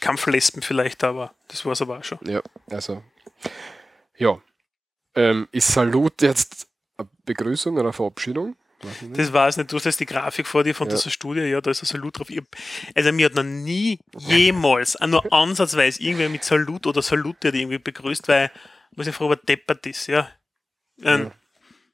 Kampflesben vielleicht, aber das war es aber auch schon. Ja, also. Ja. Ähm, ist Salut jetzt eine Begrüßung oder eine Verabschiedung? Weiß nicht. Das war es nicht. Du hast jetzt die Grafik vor dir von Ja. dieser Studie, ja, da ist ein Salut drauf. Ich also mir hat noch nie jemals, nur ansatzweise irgendwer mit Salut oder Salute irgendwie begrüßt, weil, muss ich fragen, er deppert ist, ja. Ein Ja.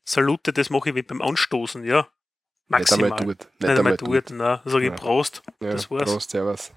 Salute, das mache ich wie beim Anstoßen, ja. Nicht Maximal. einmal tut. Nicht einmal tut, na, sag ich Ja. Prost. Das war's. Prost, servus.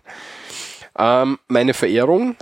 Ähm, meine Verehrung,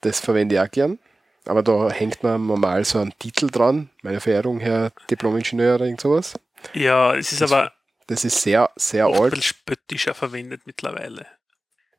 das verwende ich auch gern. Aber da hängt man normal so einen Titel dran. Meine Verehrung, Herr Diplom-Ingenieur oder irgend sowas. Ja, es ist Das aber Das ist sehr, sehr alt. bisschen spöttischer verwendet mittlerweile.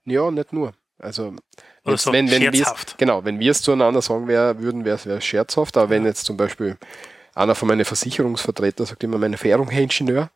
Ja, nicht nur. Also, wenn's- so wenn, wenn scherzhaft. genau, wenn wir es zueinander sagen wär, würden, wäre es scherzhaft. Aber wenn jetzt zum Beispiel einer von meinen Versicherungsvertretern sagt immer meine Verehrung, Herr Ingenieur,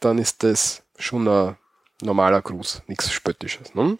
dann ist das schon ein normaler Gruß, nichts Spöttisches. Ne?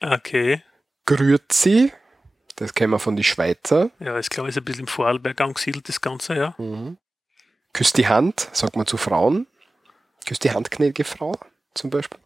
Okay. Grüezi, Das kennen wir von den Schweizer. Ja, ich glaube, ist ein bisschen im Vorarlberg angesiedelt, das Ganze, ja. Küsst die Hand, sagt man zu Frauen. Küsst die Hand, gnädige Frau, zum Beispiel.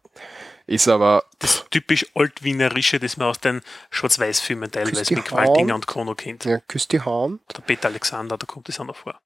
Ist aber, Das typisch Altwienerische, das man aus den Schwarz-Weiß-Filmen teilweise mit Qualtinger und Kono kennt. ja, küsst die Hand. Der Peter Alexander, da kommt das auch noch vor.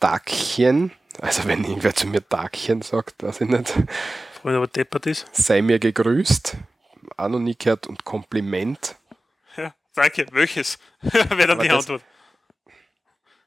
Dagchen. Also wenn irgendwer zu mir Dagchen sagt, weiß ich nicht. Freund aber deppert ist. Sei mir gegrüßt. Gehört. Und Kompliment. Ja, danke. Welches? Wäre dann Aber die das- Antwort.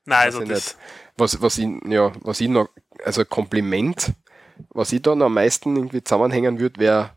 Nein, also das, nicht. Was, was, ich, ja, was ich noch, also Kompliment, was ich da noch am meisten irgendwie zusammenhängen würde, wäre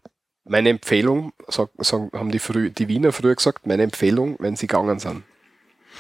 meine Empfehlung, sag, sagen, haben die, früh, die Wiener früher gesagt, meine Empfehlung, wenn sie gegangen sind.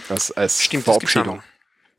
Als, als Stimmt, das Verabschiedung.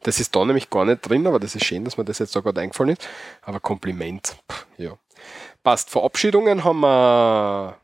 Das ist da nämlich gar nicht drin, aber das ist schön, dass mir das jetzt da gerade eingefallen ist. Aber Kompliment, pff, ja. Passt. Verabschiedungen haben wir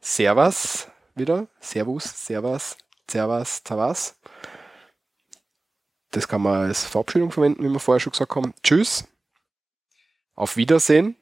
Servus wieder. Servus, Servus, Servus, Servus. Das kann man als Verabschiedung verwenden, wie wir vorher schon gesagt haben. Tschüss. Auf Wiedersehen.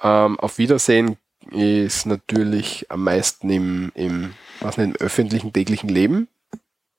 Ähm, auf Wiedersehen ist natürlich am meisten im, im, was nicht, im öffentlichen täglichen Leben.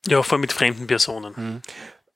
ja, vor allem mit fremden Personen.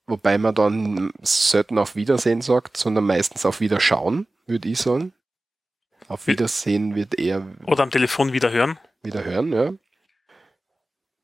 Wobei man dann selten auf Wiedersehen sagt, sondern meistens auf Wiederschauen, würde ich sagen. Auf Wie- Wiedersehen wird eher Oder am Telefon wieder hören. wieder hören, ja.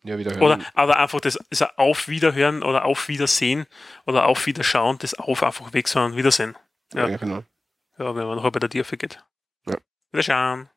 Ja, wieder hören. Oder aber einfach das, das Auf Wiederhören oder Auf Wiedersehen oder Auf Wiederschauen, das Auf einfach weg, sondern Wiedersehen. ja. ja. genau. Ja, wenn man noch bei der Tiefe geht. Ja. Wiederschauen.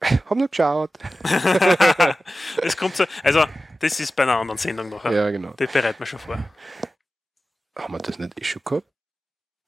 Hab noch geschaut. das kommt so, also, das ist bei einer anderen Sendung noch. Ja. Ja, genau. Das bereiten wir schon vor. Haben wir das nicht eh schon gehabt?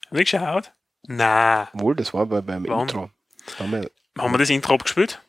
Haben wir geschaut? Nein. Wohl, das war bei, beim Wann? Intro. Haben wir, Haben wir das Intro abgespielt?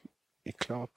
ich glaube.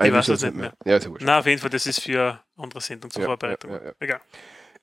Ich weiß es nicht mehr. Ja, ist ja wurscht. Nein, auf jeden Fall, das ist für andere Sendung zur Ja, Vorbereitung. ja, ja. Egal.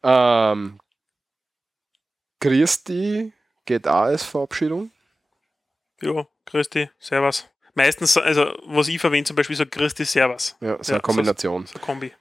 Ähm, Christi geht auch als Verabschiedung. Ja, dich, servus. Meistens, also, was ich verwende, zum Beispiel so dich, servus. Ja, so eine Kombination. So Kombi.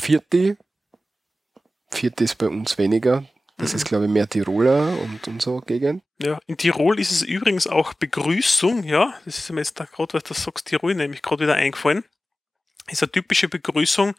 Vierte. Vierte ist bei uns weniger. Das Mhm. ist, glaube ich, mehr Tiroler und, und so Gegend. Ja, in Tirol ist es übrigens auch Begrüßung, ja. Das ist mir jetzt da gerade, was du sagst, Tirol, nämlich gerade wieder eingefallen. Ist eine typische Begrüßung,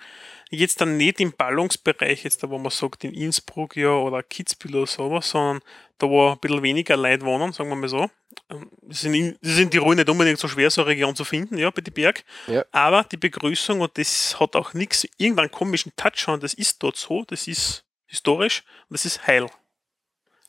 jetzt dann nicht im Ballungsbereich, jetzt da, wo man sagt, in Innsbruck, ja, oder Kitzbühel oder sowas, sondern da, wo ein bisschen weniger Leute wohnen, sagen wir mal so. Ähm, Das ist in, Tirol nicht unbedingt so schwer, so eine Region zu finden, ja, bei den Berg. Ja. Aber die Begrüßung, und das hat auch nichts, irgendeinen komischen Touch, das ist dort so, das ist historisch, und das ist Heil.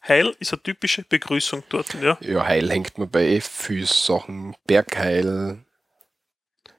Heil ist eine typische Begrüßung dort, ja. Ja, Heil hängt mir bei eh viel Sachen. Bergheil,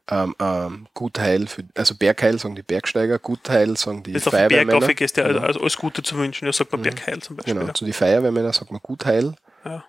ähm, ähm, Gutheil, für, also Bergheil sagen die Bergsteiger, Gutheil sagen die Jetzt auf den Berg Feuerwehrmänner. ja, also, Genau. also alles Gute zu wünschen, ja, sagt man Mhm. Bergheil zum Beispiel. Genau, ja. zu die Feuerwehrmänner sagt man Gutheil. Ja.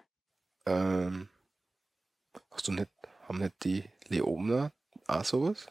Ähm, hast du nicht, haben nicht die Leoner auch sowas?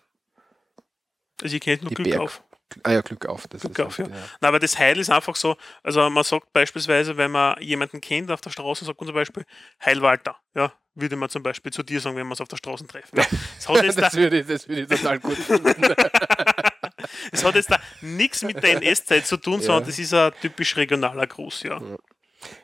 Also ich kenne nur Die Glück Berg- auf. Ah ja, Glück auf. Das Glück ist auf, ja. ja. Nein, aber das Heil ist einfach so, also man sagt beispielsweise, wenn man jemanden kennt auf der Straße, sagt man zum Beispiel Heil Walter, ja, würde man zum Beispiel zu dir sagen, wenn wir uns auf der Straße treffen. Ja. Das, hat jetzt da, Das würde ich, das würde ich total gut finden. das hat jetzt da nichts mit der NS-Zeit zu tun, sondern das ist ein typisch regionaler Gruß, ja.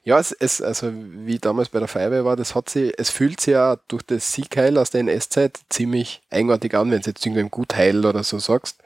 Ja, es, es, also wie damals bei der Feuerwehr war, das hat sie, es fühlt sich ja durch das Siegheil aus der NS-Zeit ziemlich eigenartig an, wenn du jetzt irgendwem Gutheil oder so sagst.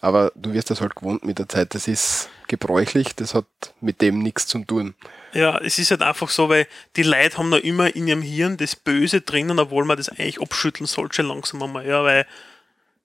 Aber du wirst das halt gewohnt mit der Zeit. Das ist gebräuchlich, das hat mit dem nichts zu tun. Ja, es ist halt einfach so, weil die Leute haben noch immer in ihrem Hirn das Böse drinnen, obwohl man das eigentlich abschütteln sollte langsam einmal, ja, weil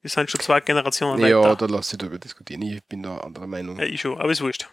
wir sind schon zwei Generationen Ja, weiter. da lass ich darüber diskutieren. Ich bin da anderer Meinung. Ja, ich schon, aber ist wurscht.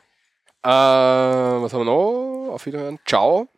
Äh, was haben wir noch? Auf Wiederhören. Ciao.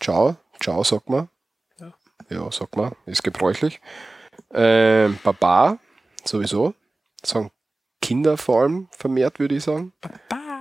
Ciao. Ciao, sagt man. Ja. Ja, sagt man. Ist gebräuchlich. Ähm, Baba, sowieso. Sagen Kinder vor allem vermehrt, würde ich sagen. Papa,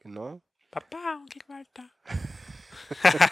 Genau. Papa, Onkel Walter.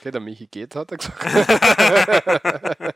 Okay, der Michi geht, hat er gesagt.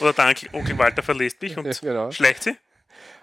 Oder der Onkel, Onkel Walter verlässt mich und Ja, genau. schleicht sie.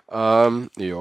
Ähm, ja.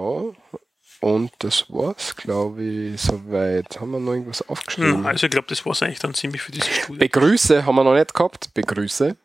Und das war's, glaube ich, soweit. Haben wir noch irgendwas aufgeschrieben? Hm, also ich glaube, das war es eigentlich dann ziemlich für diese Studie. Begrüße haben wir noch nicht gehabt. Begrüße.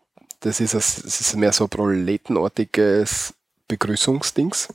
Das ist, das ist mehr so ein proletenartiges Begrüßungsdings.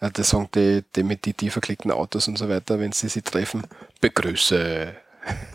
Das sagen die, die mit die tiefer gelegten Autos und so weiter, wenn sie sich treffen. Begrüße.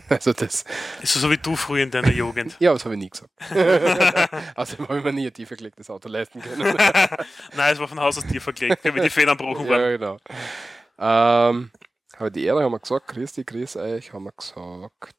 Also das, Also so wie du früher in deiner Jugend. ja, das habe ich nie gesagt. Außerdem habe ich mir nie ein tiefer gelegtes Auto leisten können. Nein, es war von Haus aus dir verklickt, wie die Federn gebrochen waren. ja, genau. Ähm, aber die Ehre haben wir gesagt, dich, grüß euch, haben wir gesagt.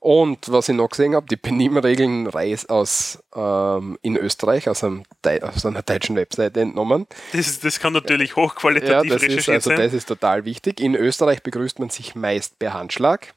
Und was ich noch gesehen habe, die Benimmregeln Reis aus ähm, in Österreich, aus, einem, aus einer deutschen Webseite entnommen. Das, ist, das kann natürlich Ja, hochqualitativ das ist, recherchiert also sein. das ist total wichtig. In Österreich begrüßt man sich meist per Handschlag.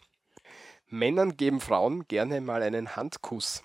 Männern geben Frauen gerne mal einen Handkuss.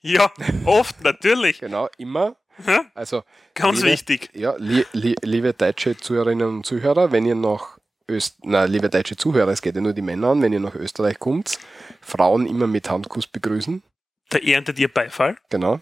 Ja, oft, natürlich. Genau, immer. Ja, Also, ganz Liebe- wichtig. ja, li, li, liebe deutsche Zuhörerinnen und Zuhörer, wenn ihr nach Öst, na, liebe deutsche Zuhörer, es geht ja nur die Männer an, wenn ihr nach Österreich kommt, Frauen immer mit Handkuss begrüßen. Da erntet ihr Beifall. Genau.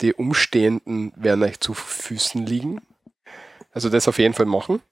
Die Umstehenden werden euch zu Füßen liegen. Also das auf jeden Fall machen.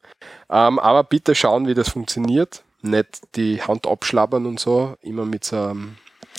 Ähm, aber bitte schauen, wie das funktioniert. Nicht die Hand abschlabbern und so, immer mit so einem,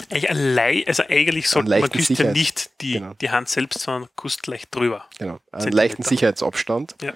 Eigentlich allein, also eigentlich sollte man küsst ja Sicherheits- nicht die, Genau. die Hand selbst, sondern kusst leicht drüber. genau, einen Zentimeter. leichten Sicherheitsabstand. Ja.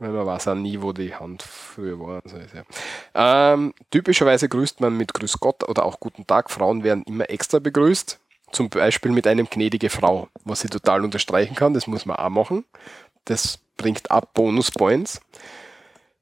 Weil man weiß auch nie, wo die Hand früher war. Also ja. ähm, typischerweise grüßt man mit Grüß Gott oder auch Guten Tag. Frauen werden immer extra begrüßt. Zum Beispiel mit einem gnädige Frau, was ich total unterstreichen kann. Das muss man auch machen. Das bringt ab Bonuspoints.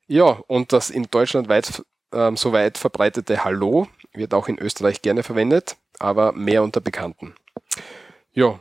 Ja, und das in Deutschland weit, ähm, so weit verbreitete Hallo wird auch in Österreich gerne verwendet, aber mehr unter Bekannten. Ja,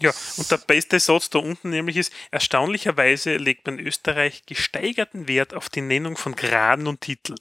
Ja, und der beste Satz da unten nämlich ist, erstaunlicherweise legt man Österreich gesteigerten Wert auf die Nennung von Graden und Titel.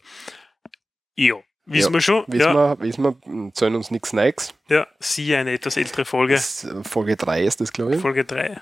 Ja, wissen Ja, wir schon. wissen ja, wir, wissen wir, zählen uns nichts Nikes. ja, siehe eine etwas ältere Folge, Das, äh, Folge 3 ist das, glaube ich. Folge 3.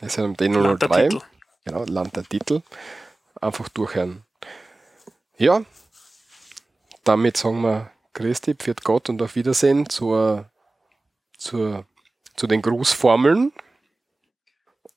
Das ist ja den Land der 003. Titel. Genau, Land der Titel. Einfach durchhören. Ja, damit sagen wir Christi, pfiat Gott und auf Wiedersehen zur, zur, zu den Grußformeln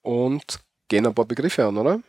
und gehen ein paar Begriffe an, oder?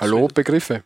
Hallo, Begriffe.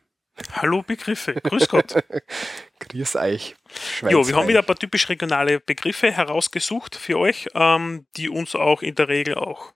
Hallo Begriffe, grüß Gott. Grüß euch. Ja, wir haben wieder ein paar typisch regionale Begriffe herausgesucht für euch, ähm, die uns auch in der Regel auch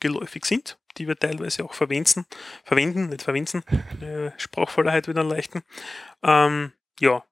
geläufig sind, die wir teilweise auch verwenden, verwenden, nicht verwenden, äh, Sprachvollheit wieder leichten. Ähm, ja,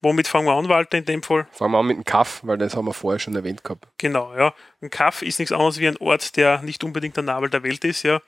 womit fangen wir an, Walter, in dem Fall? Fangen wir an mit dem Kaff, weil das haben wir vorher schon erwähnt gehabt. Genau, ja. Ein Kaff ist nichts anderes wie ein Ort, der nicht unbedingt der Nabel der Welt ist, ja.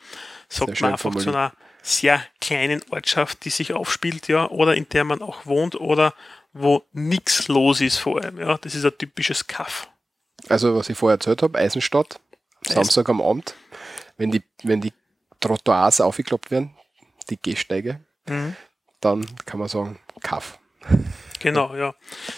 Sagt man einfach zu einer sehr kleinen Ortschaft, die sich aufspielt, ja, oder in der man auch wohnt oder wo nichts los ist vor allem, ja. Das ist ein typisches Kaff. Also, was ich vorher erzählt habe, Eisenstadt, Samstag am Abend, wenn die, wenn die Trottoirs aufgeklappt werden, die Gehsteige, Mhm. dann kann man sagen, Kaff. Genau, ja.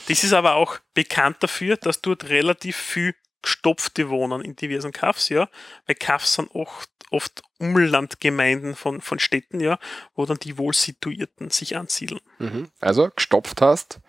Das ist aber auch bekannt dafür, dass dort relativ viel Gestopfte wohnen in diversen Kaffs, ja. Weil Kaffs sind oft, oft Umlandgemeinden von, von Städten, ja, wo dann die Wohlsituierten sich ansiedeln. Mhm. Also, gestopft hast,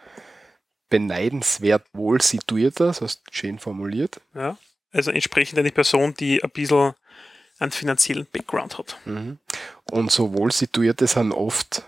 beneidenswert wohl situierter, das hast du schön formuliert. Ja. Also entsprechend eine Person, die ein bisschen einen finanziellen Background hat. Mhm. Und so wohl situierte sind oft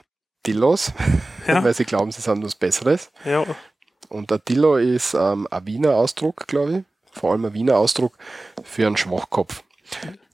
Dillos, Ja. weil sie glauben, sie sind was Besseres. Ja, Und der Dillo ist ähm, ein Wiener Ausdruck, glaube ich. Vor allem ein Wiener Ausdruck für einen Schwachkopf.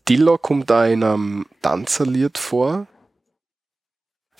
Dillo kommt da in einem Tanzerlied vor.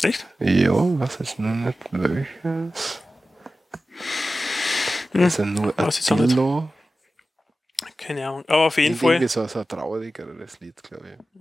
echt? Ja, was ist nur nicht welches? Hm. Ja nur ein. Dillo. Keine Ahnung. Aber auf jeden Irgendwie Fall, so, so ein traurigeres Lied, glaube ich.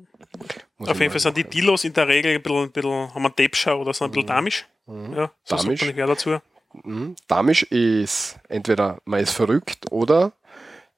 Muss auf ich jeden Fall sind die. Dilos in der Regel ein bisschen, ein bisschen haben einen Debscher oder sind ein bisschen damisch. Mhm. Ja, so sagt Damisch. man mehr dazu. Mhm. Damisch ist entweder man ist verrückt oder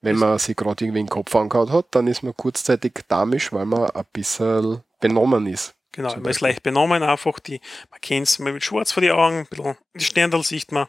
wenn man sich gerade irgendwie den Kopf angehauen hat, dann ist man kurzzeitig damisch, weil man ein bisschen benommen ist. Genau, man ist leicht benommen, einfach die, man kennt es mit schwarz vor die Augen, ein bisschen die Sterndal sieht man,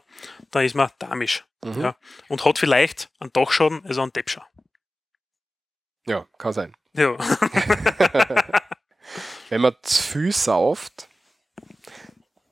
da ist man damisch. Mhm. Ja. Und hat vielleicht einen Dachschaden, also einen Debscher. Ja, kann sein. Ja. Wenn man zu viel sauft,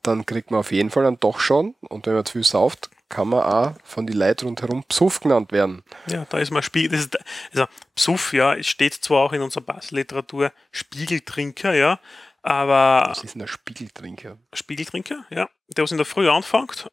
dann kriegt man auf jeden Fall einen Dachschaden. Und wenn man zu viel sauft, kann man auch von die Leuten rundherum Psuff genannt werden. ja, da ist man Spiegel, ist, also Psuff, ja, es steht zwar auch in unserer Basliteratur Spiegeltrinker, ja, aber Das ist ein Spiegeltrinker. Spiegeltrinker, ja, der was in der Früh anfängt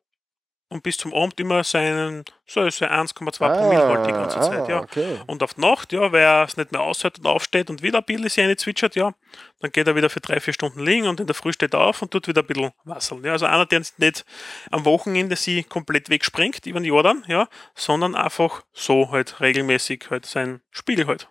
und bis zum Abend immer seinen, so, so 1,2 Promille halt die ganze Zeit, ja. Ah, okay. Und auf Nacht, ja, weil er es nicht mehr aushält und aufsteht und wieder ein bisschen sich zwitschert, ja, dann geht er wieder für drei, vier Stunden liegen und in der Früh steht er auf und tut wieder ein bisschen wasseln. Ja, also einer, der nicht am Wochenende sie komplett wegspringt über den Jordan, ja, sondern einfach so halt regelmäßig halt sein Spiel halt.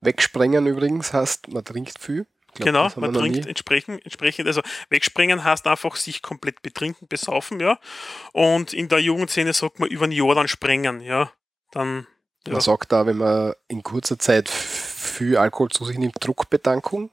Wegsprengen übrigens heißt, man trinkt viel. Glaub, genau, man trinkt entsprechend, entsprechend, also wegspringen heißt einfach sich komplett betrinken, besaufen, ja. Und in der Jugendszene sagt man über den Jordan sprengen, ja. Dann, ja. Man sagt da, wenn man in kurzer Zeit viel Alkohol zu sich nimmt, Druckbetankung.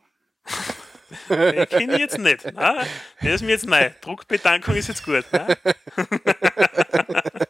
Den kenne ich jetzt nicht. Nein, der ist mir jetzt neu. Druckbetankung ist jetzt gut. Ne?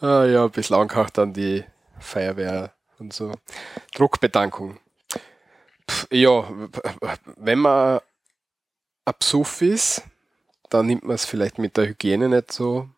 Ah ja, bislang auch dann die Feuerwehr und so. Druckbetankung. Ja, wenn man ein Psuff ist, dann nimmt man es vielleicht mit der Hygiene nicht so,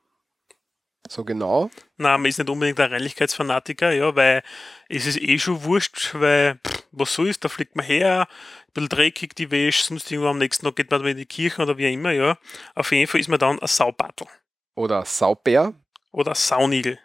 so genau. Nein, man ist nicht unbedingt ein Reinlichkeitsfanatiker, ja, weil es ist eh schon wurscht, weil pff, was so ist, da fliegt man her, ein bisschen dreckig die Wäsche, sonst irgendwo am nächsten Tag geht man in die Kirche oder wie immer, ja. Auf jeden Fall ist man dann ein Saubattel Oder Saubär. oder ein Saunigel.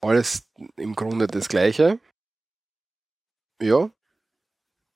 Alles im Grunde das Gleiche. Ja.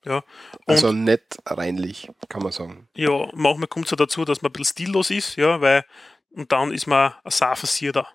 Ja, Also nicht reinlich, kann man sagen. Ja, manchmal kommt es ja dazu, dass man ein bisschen stillos ist, ja, weil, und dann ist man ein Safensierer.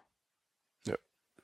Ja.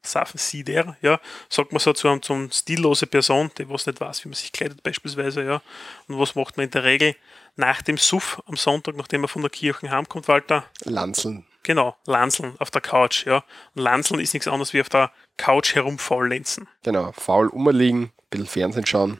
Safensieder, ja, sagt man so zu einem zum stillose Person, die was nicht weiß, wie man sich kleidet beispielsweise, ja. Und was macht man in der Regel nach dem Suff am Sonntag, nachdem man von der Kirche heimkommt, Walter? Lanzeln. Genau, Lanzeln auf der Couch, ja. Und Lanzeln ist nichts anderes wie auf der Couch herumfaulenzen. Genau, faul umliegen, ein bisschen Fernsehen schauen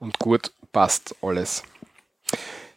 und gut passt alles.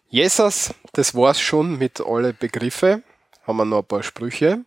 Jesus, das war's schon mit alle Begriffe. Haben wir noch ein paar Sprüche.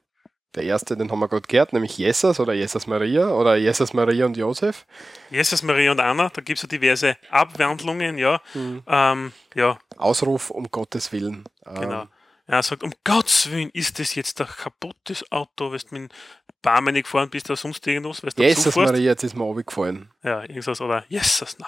Der erste, den haben wir gerade gehört, nämlich Jesus oder Jesus Maria oder Jesus Maria und Josef. Jesus, Maria und Anna, da gibt es ja diverse Abwandlungen, ja. Mhm. Ähm, ja, Ausruf um Gottes Willen. Ähm, Genau. Er sagt, um Gottes Willen, ist das jetzt ein kaputtes Auto, weil du mit dem Barmen gefahren bist oder sonst irgendwas, weil du Jesus? Maria, jetzt ist mir runtergefallen. Ja, irgendwas, oder Jesus, na.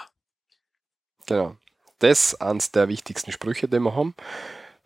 Genau. Das ist eines der wichtigsten Sprüche, die wir haben.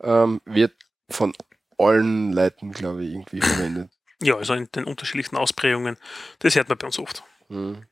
Ähm, wird von allen Leuten, glaube ich, irgendwie verwendet. Ja, also in den unterschiedlichen Ausprägungen, das hört man bei uns oft. Mhm.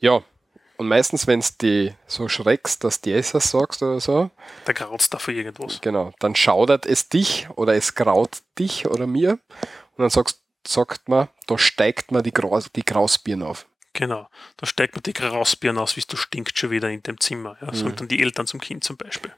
Ja, und meistens, wenn es die so schreckst, dass du Jesus sagst oder so, Da graut's dafür irgendwas. genau, dann schaudert es dich oder es graut dich oder mir und dann sagst, sagt man, da steigt man die, Graus, die Grausbirne auf. Genau. Da steigt man die Grausbirne aus, wie du stinkt schon wieder in dem Zimmer. Ja, sagen dann die Eltern zum Kind zum Beispiel.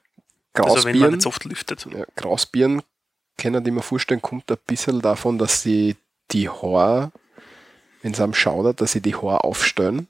Also wenn man nicht so oft lüftet. ja, Grausbirnen, können die mir vorstellen, kommt ein bisschen davon, dass sie die Haare, wenn es am schaudert, dass sie die Haare aufstellen,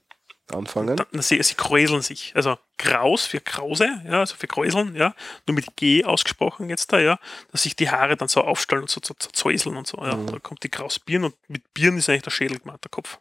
anfangen. Dann, sie, sie kräuseln sich. Also Graus für Krause, ja, also für Kräuseln, ja, nur mit G ausgesprochen jetzt da, ja, dass sich die Haare dann so aufstellen und so zu so, zäuseln und so. Ja. Da kommt die Grausbirne und mit Birnen ist eigentlich der Schädel gemeint, der Kopf.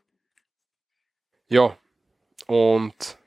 Ja, und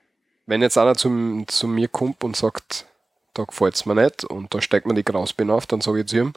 wenn jetzt einer zu, zu mir kommt und sagt, da gefällt es mir nicht und da steigt man die Grausbirne auf, dann sage ich zu ihm,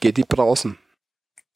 geh die brausen.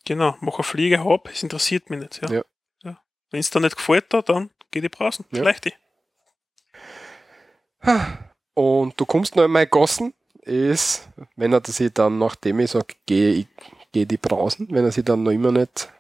Genau, mach eine Fliege hab, es interessiert mich nicht. Ja. Ja. Ja. Wenn es da nicht gefällt, da, dann geh die brausen. Ja. Vielleicht die. Und du kommst noch in meine Gassen, ist, wenn er sich dann, nachdem ich sage, geh, ich, geh die brausen, wenn er sich dann noch immer nicht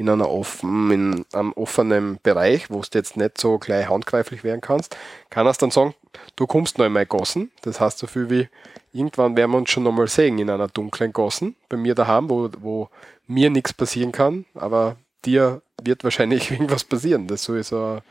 in einer offen, in einem offenen Bereich, wo du jetzt nicht so gleich handgreiflich werden kannst, kann er es dann sagen, du kommst noch in meine Gassen. Das heißt so viel wie, irgendwann werden wir uns schon nochmal sehen in einer dunklen Gassen, bei mir daheim, wo, wo mir nichts passieren kann, aber dir wird wahrscheinlich irgendwas passieren. Das soll so, eine-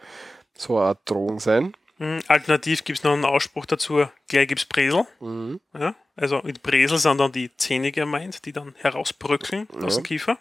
so eine Drohung sein. Hm, Alternativ gibt es noch einen Ausspruch dazu, gleich gibt es Bresel. Mhm. Ja? Also mit Bresel sind dann die Zähne gemeint, die dann herausbröckeln aus Ja. dem Kiefer.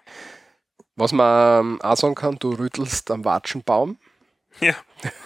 Was man ähm, auch sagen kann, du rüttelst am Watschenbaum. Ja.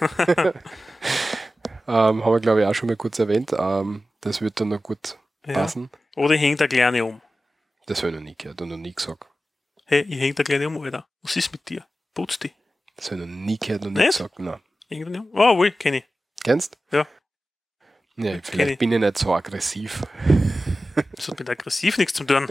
Ähm, haben wir, glaube ich, auch schon mal kurz erwähnt. Ähm, das wird dann noch gut ja. passen. Oder ich häng da Kleine um. Das habe ich noch nie gehört und noch nie gesagt. Hey, ich häng da Kleine um, Alter. Was ist mit dir? Putz die. Das habe ich noch nie gehört und Nicht? gesagt. Nein. Irgendwann um. Oh, wohl, kenn ich. Kennst? Ja. Ja, vielleicht ich. bin ich nicht so aggressiv. Das hat mit aggressiv nichts zu tun.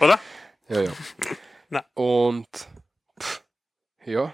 Oder? Ja, ja. Na. Und pff, ja,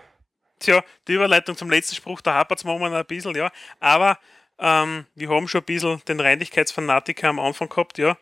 Tja, die Überleitung zum letzten Spruch, da hapert es momentan ein bisschen, ja. Aber ähm, wir haben schon ein bisschen den Reinlichkeitsfanatiker am Anfang gehabt, ja.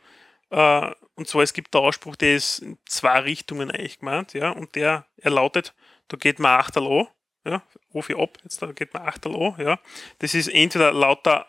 Äh, und zwar, es gibt der Ausspruch, der ist in zwei Richtungen eigentlich gemeint, ja, und der, er lautet, da geht man Achtel an, ja, ruf ich ab, jetzt da geht man Achtel an, ja. Das ist entweder lauter,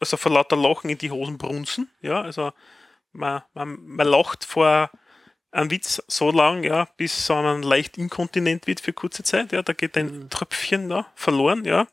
also vor lauter Lachen in die Hosen brunzen, ja, also man, man, man lacht vor einem Witz so lang, ja, bis man leicht inkontinent wird für kurze Zeit, ja, da geht ein Tröpfchen da verloren, ja.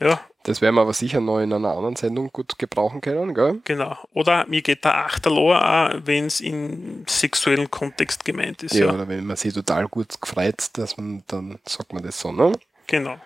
Ja, Das werden wir aber sicher noch in einer anderen Sendung gut gebrauchen können, gell? genau. Oder mir geht der Achterlohr auch, wenn es in sexuellen Kontext gemeint ist, Ja, ja. oder wenn man sich total gut gefreut, dass man, dann sagt man das so, ne? Genau.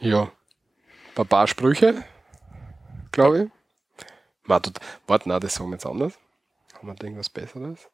Ja. Ein paar Sprüche, glaube ich. Warte, warte, nein, das sagen wir jetzt anders. Haben wir da irgendwas Besseres?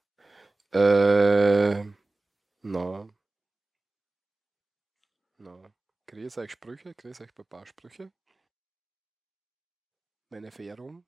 Äh, na. Na. Grüß euch Sprüche, grüß euch ein paar Sprüche. Meine Fährung,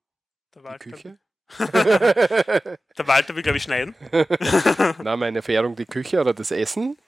Der die Walter, Küche. der Walter will, glaube ich, schneiden. na, meine Fährung, die Küche oder das Essen.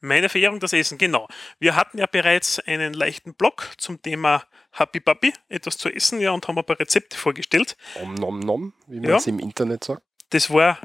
Meine Verehrung, das Essen, genau. Wir hatten ja bereits einen leichten Blog zum Thema Happy Papi, etwas zu essen, ja, und haben ein paar Rezepte vorgestellt. Om nom nom, wie man Ja. es im Internet sagt. Das war,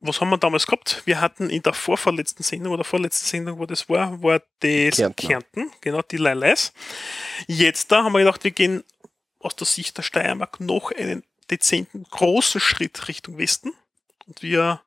was haben wir damals gehabt? Wir hatten in der vorvorletzten Sendung oder vorletzten Sendung, wo das war, war das Kärntner. Kärnten, genau, die Leilais. Jetzt da haben wir gedacht, wir gehen aus der Sicht der Steiermark noch einen dezenten, großen Schritt Richtung Westen und wir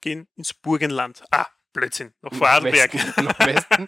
gehen ins Burgenland. Ah, Blödsinn, nach Vorarlberg. Westen, nach Westen.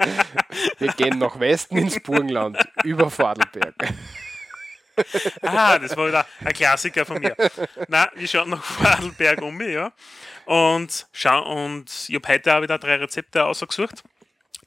Wir gehen nach Westen ins Burgenland, über Vorarlberg. Ah, das war wieder ein Klassiker von mir. Na, wir schauen nach Vorarlberg um, ja. Und schauen, und ich habe heute auch wieder drei Rezepte ausgesucht,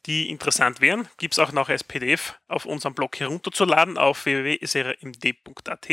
die interessant wären. Gibt es auch noch als PDF auf unserem Blog herunterzuladen auf www.srmd.at.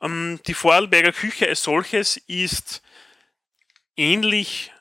Ähm, die Vorarlberger Küche als solches ist ähnlich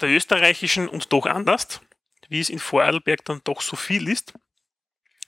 der österreichischen und doch anders, wie es in Vorarlberg dann doch so viel ist.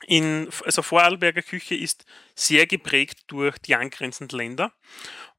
In, also Vorarlberger Küche ist sehr geprägt durch die angrenzenden Länder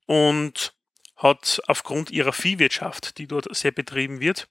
und hat aufgrund ihrer Viehwirtschaft, die dort sehr betrieben wird,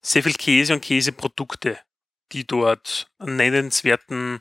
sehr viel Käse und Käseprodukte, die dort einen nennenswerten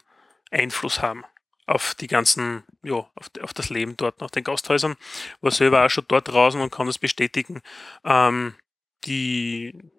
Einfluss haben auf die ganzen, ja, auf, auf das Leben dort nach den Gasthäusern. War selber auch schon dort draußen und kann das bestätigen. Ähm, die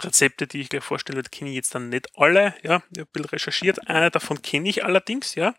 Rezepte, die ich gleich vorstelle, kenne ich jetzt dann nicht alle. Ja, ich habe ein bisschen recherchiert. Eine davon kenne ich allerdings, ja.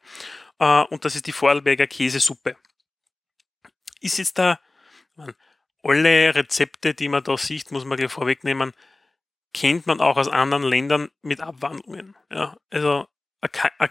Äh, und das ist die Vorarlberger Käsesuppe. Ist jetzt da, man, alle Rezepte, die man da sieht, muss man gleich vorwegnehmen, kennt man auch aus anderen Ländern mit Abwandlungen. Ja, also eine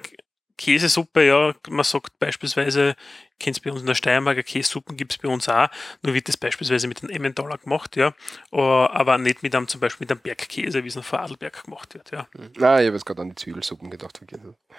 Käsesuppe, ja, man sagt beispielsweise, kennt es bei uns in der Steiermark, Käsesuppen gibt es bei uns auch, nur wird das beispielsweise mit einem Emmentaler gemacht, ja, aber nicht mit einem, zum Beispiel mit einem Bergkäse, wie es in Vorarlberg gemacht wird, ja. Nein, ich habe jetzt gerade an die Zwiebelsuppen gedacht.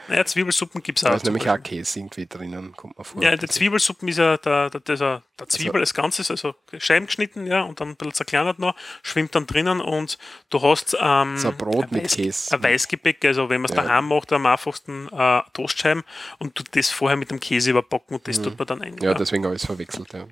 Naja, Zwiebelsuppen gibt es auch. Da ist nämlich auch Käse irgendwie drinnen, kommt man vor. Ja, der Zwiebelsuppen ist ja der, der, der, der Zwiebel als Ganzes, also Scheiben geschnitten, ja, und dann ein bisschen zerkleinert noch, schwimmt dann drinnen und du hast ähm, So ein Brot mit Weiß- Käse. ein Weißgebäck, also wenn man es Ja. daheim macht, am einfachsten äh, Toastscheiben und tut das vorher mit dem Käse überbacken und das. Tut man dann ein. Ja, deswegen habe ich es verwechselt. Ja.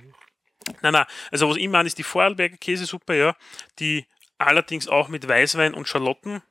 Nein, nein, also was ich meine, ist die Vorarlberger Käsesuppe, ja, die allerdings auch mit Weißwein und Schalotten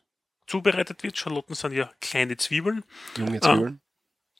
zubereitet wird. Schalotten sind ja kleine Zwiebeln. Junge Ah. Zwiebeln.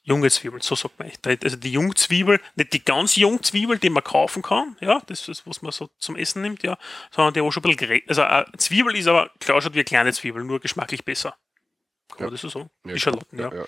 Junge Zwiebeln, so sagt man echt. Also die Jungzwiebel, nicht die ganz Jungzwiebel, die man kaufen kann, ja, das ist, was man so zum Essen nimmt, ja, sondern die auch schon ein bisschen gerät. Also eine Zwiebel ist aber klar schaut wie eine kleine Zwiebel, nur geschmacklich besser. Kann man Ja. das so sagen? Ja, die Schalotten, ja, ja.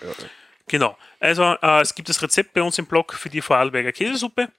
Genau. Also äh, es gibt das Rezept bei uns im Blog für die Vorarlberger Käsesuppe.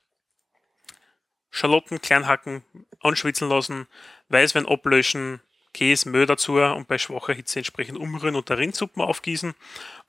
Schalotten klein hacken, anschwitzen lassen, Weißwein ablöschen, Käse, Mehl dazu und bei schwacher Hitze entsprechend umrühren und der Rindsuppen aufgießen.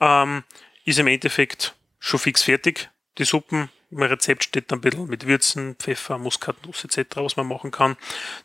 Ähm, ist im Endeffekt schon fix fertig. Die Suppen, im Rezept steht dann ein bisschen mit Würzen, Pfeffer, Muskatnuss etc., was man machen kann.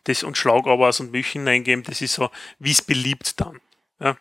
Das und Schlaugaubers und Milch hineingeben, das ist so, wie es beliebt dann. Ja.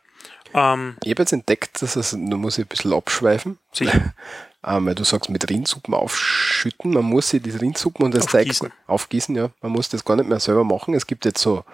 Ähm, Ich habe jetzt entdeckt, dass es, da muss ich ein bisschen abschweifen, sicher. ähm, weil du sagst, mit Rindsuppen aufschütten. Man muss sich diese Rindsuppen und das Aufgießen. Teig aufgießen, ja. Man muss das gar nicht mehr selber machen. Es gibt jetzt so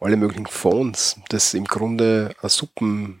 alle möglichen Fonds, das im Grunde eine Suppen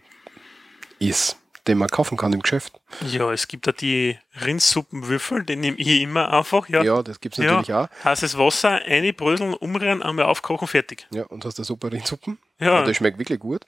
ist. Den man kaufen kann im Geschäft. Ja, es gibt da die Rindsuppenwürfel, die nehme ich immer einfach. Ja, Ja, das gibt es natürlich auch. heißes Wasser, einbröseln, umrühren, einmal aufkochen, fertig. Ja, und hast da super Rindsuppen. Ja, Und das schmeckt wirklich gut.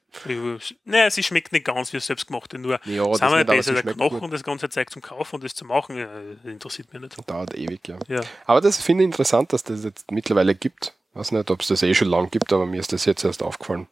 naja, sie schmeckt nicht ganz wie selbstgemachte, nur Ja, sind wir nicht, besser der Knochen und das ganze Zeug zum Kaufen und das zu machen, ja, das interessiert mich nicht. Dauert ewig, ja. Ja. Aber das finde ich interessant, dass das jetzt mittlerweile gibt. Weiß nicht, ob es das eh schon lang gibt, aber mir ist das jetzt erst aufgefallen.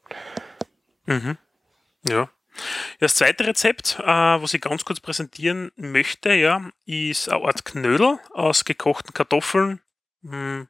Mhm. Ja. Das zweite Rezept, äh, was ich ganz kurz präsentieren möchte, ja, ist eine Art Knödel aus gekochten Kartoffeln mh,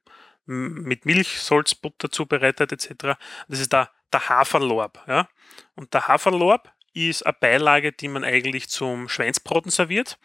m- mit Milch, Salz, Butter zubereitet etc. Das ist der, der Haferlorb. Ja. Und der Haferlorb ist eine Beilage, die man eigentlich zum Schweinsbraten serviert.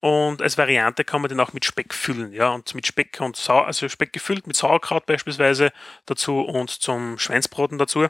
Und als Variante kann man den auch mit Speck füllen. Ja. Und mit Speck und Sau also Speck gefüllt, mit Sauerkraut beispielsweise dazu und zum Schweinsbraten dazu.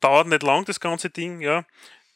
Dauert nicht lang, das ganze Ding, ja.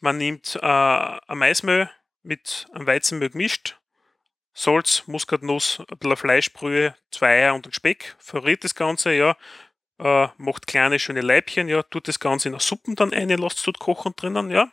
Man nimmt äh, ein Maismehl mit einem Weizenmehl gemischt, Salz, Muskatnuss, ein bisschen Fleischbrühe, zwei Eier und ein Speck, verrät das Ganze, ja, äh, macht kleine schöne Leibchen, ja, tut das Ganze in der Suppen dann ein, lasst es dort kochen drinnen, ja,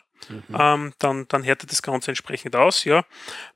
ähm, dann, dann härtet das Ganze entsprechend aus, ja.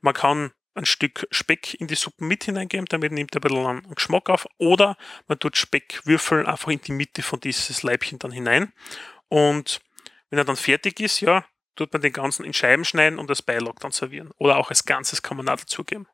Man kann ein Stück Speck in die Suppen mit hineingeben, damit nimmt er ein bisschen einen Geschmack auf, oder man tut Speckwürfel einfach in die Mitte von dieses Leibchen dann hinein. Und wenn er dann fertig ist, ja, tut man den ganzen in Scheiben schneiden und als Beilage dann servieren. Oder auch als Ganzes kann man auch dazugeben.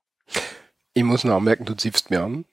Ich muss noch anmerken, du ziehst mir an,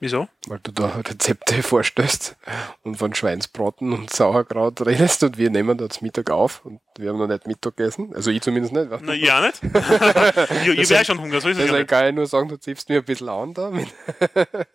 Wieso? weil du da Rezepte vorstößt und von Schweinsbraten und Sauerkraut redest und wir nehmen da zum Mittag auf und wir haben noch nicht Mittag gegessen. Also ich zumindest nicht. Na, ja, nicht? ich ich wäre schon Hunger, so ist es ja ich nicht. kann ja nur sagen, du ziehst mir ein bisschen an da. Mit,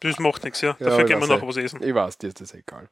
Das macht nichts, ja. Ja, Dafür ich gehen wir nachher was essen. ich weiß, dir ist das egal.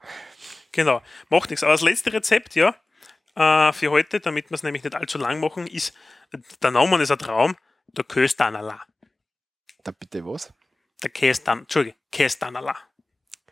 Genau, macht nichts. Aber das letzte Rezept, ja, äh, für heute, damit wir es nämlich nicht allzu lang machen, ist, der Name ist ein Traum, der Köstanala. Da bitte was? Der Kästan, Entschuldige, Kästanala.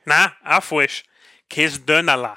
Na, auch falsch. Käsdönala.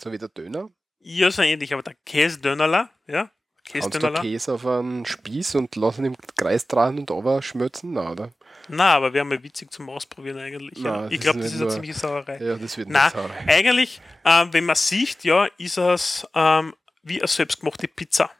So wie der Döner. Ja, so ähnlich, aber der Käsdönala, ja, Kannst du. Käse auf einen Spieß und lassen im Kreis dran und aber schmötzen? Nein, oder? Na, aber wäre mal witzig zum Ausprobieren eigentlich. Na, ja. Ich glaube, das ist eine ziemliche Sauerei. Ja, das wird Na, nicht sauer. eigentlich, ähm, wenn man sieht, ja, ist es ähm, wie eine selbstgemachte Pizza.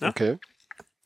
ja. Okay.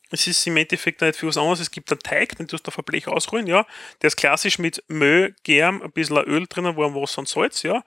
Es ist im Endeffekt nicht viel was anderes. Es gibt einen Teig, den tust du auf ein Blech ausrollen, ja. Der ist klassisch mit Mehl, Germ, ein bisschen Öl drinnen, warm Wasser und Salz, ja.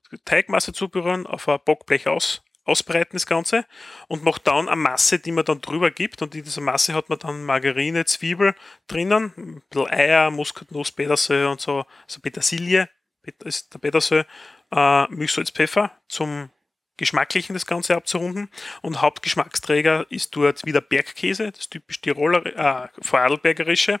Teigmasse zuberühren, auf ein Backblech aus, ausbreiten das Ganze und macht dann eine Masse, die man dann drüber gibt. Und in dieser Masse hat man dann Margarine, Zwiebel drinnen, ein bisschen Eier, Muskatnuss, Petersilie und so, also Petersilie, Pet- ist der Petersilie, äh, Milch, Salz, Pfeffer zum Geschmacklichen das Ganze abzurunden. Und Hauptgeschmacksträger ist dort wieder Bergkäse, das typisch Tiroler, äh, Vorarlbergerische,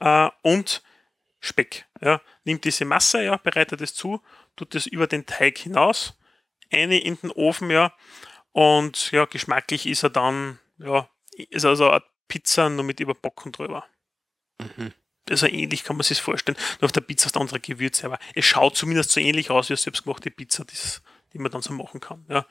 äh, und Speck. Ja. Nimmt diese Masse, ja, bereitet es zu, tut es über den Teig hinaus, eine in den Ofen, ja, und ja, geschmacklich ist er dann, ja, ist also eine Pizza nur mit Überbacken drüber. Also ähnlich kann man sich vorstellen. Nur auf der Pizza du andere Gewürze, aber es schaut zumindest so ähnlich aus wie eine selbstgemachte Pizza, das, die man dann so machen kann. Ja.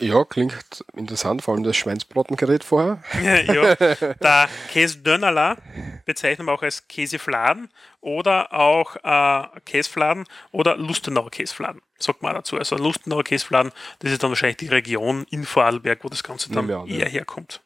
Ja, klingt interessant, vor allem das Schweinsbratengerät vorher. ja, der Käsedönnerler bezeichnen wir auch als Käsefladen oder auch äh, Käsefladen oder Lustenauer Käsefladen, sagt man dazu. Also Lustenauer Käsefladen, das ist dann wahrscheinlich die Region in Vorarlberg, wo das Ganze dann an, eher ja. herkommt.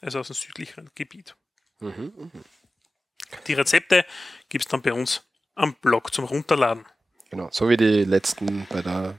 Also aus dem südlicheren Gebiet. Mhm, Die Rezepte gibt es dann bei uns am Blog zum Runterladen. Genau, so wie die letzten bei der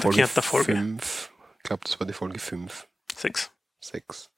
Folge Folge. 5. Ich glaube, das war die Folge 5, Sechs. 6.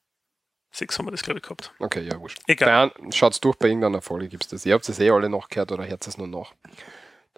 Sechs haben wir das, glaube ich, gehabt. Okay, ja, wurscht. Egal. Schaut durch bei irgendeiner Folge, gibt es das. Ihr habt es eh alle nachgehört oder hört es nur nach.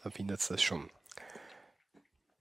Dann findet ihr das schon.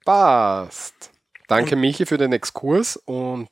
Passt. Danke, Michi, für den Exkurs und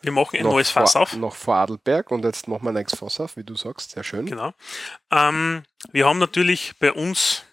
Wir machen ein noch, neues Fass vor, auf. noch vor Adelberg und jetzt machen wir ein nächstes Fass auf, wie du sagst. Sehr schön. Genau. Ähm, wir haben natürlich bei uns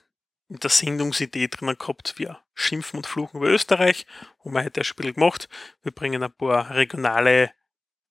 in der Sendungsidee drinnen gehabt, wir schimpfen und fluchen über Österreich, haben wir heute ein Spiel gemacht. Wir bringen ein paar regionale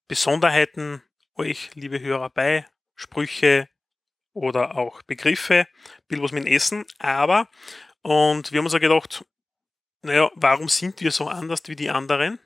Besonderheiten euch, liebe Hörer, bei, Sprüche oder auch Begriffe, bisschen was mit dem Essen, aber, und wir haben uns ja gedacht, naja, warum sind wir so anders wie die anderen?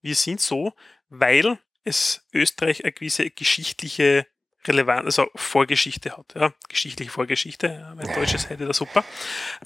Wir sind so, weil es Österreich eine gewisse geschichtliche relevant, also Vorgeschichte hat, ja, geschichtliche Vorgeschichte, mein Deutsch ist heute da super.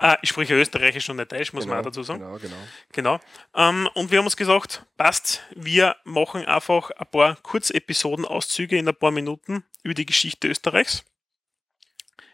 Äh, ich spreche Österreichisch und nicht Deutsch, muss man auch dazu sagen. Genau, genau. Genau. Ähm, und wir haben uns gesagt, passt, wir machen einfach ein paar Kurzepisoden-Auszüge in ein paar Minuten über die Geschichte Österreichs.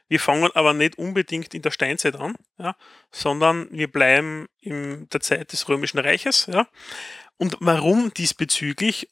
Wir fangen aber nicht unbedingt in der Steinzeit an, ja, sondern wir bleiben in der Zeit des Römischen Reiches. Ja. Und warum diesbezüglich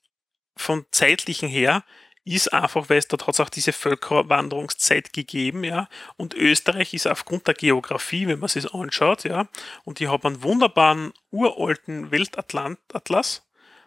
von zeitlichen her ist einfach, weil es dort hat es auch diese Völkerwanderungszeit gegeben, ja. Und Österreich ist aufgrund der Geografie, wenn man sich das anschaut, ja, und die haben einen wunderbaren uralten Weltatlas,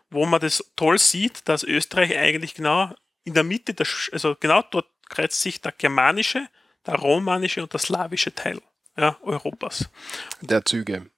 wo man das toll sieht, dass Österreich eigentlich genau in der Mitte, der, also genau dort kreuzt sich der germanische, der romanische und der slawische Teil ja, Europas. Der Züge.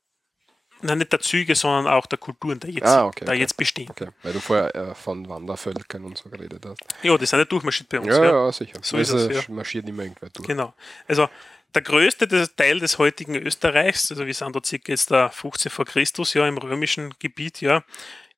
Nein, nicht der Züge, sondern auch der Kulturen, die jetzt, Ah, okay, okay. jetzt bestehen. Okay, weil du vorher äh, von Wandervölkern und so geredet hast. Ja, die sind ja durchmarschiert bei uns. Ja, ja. ja, sicher. So ist also, es, ja. marschiert immer irgendwer durch. Genau. Also der größte Teil des heutigen Österreichs, also wir sind da circa jetzt da 15 vor Christus, ja, im römischen Gebiet, ja,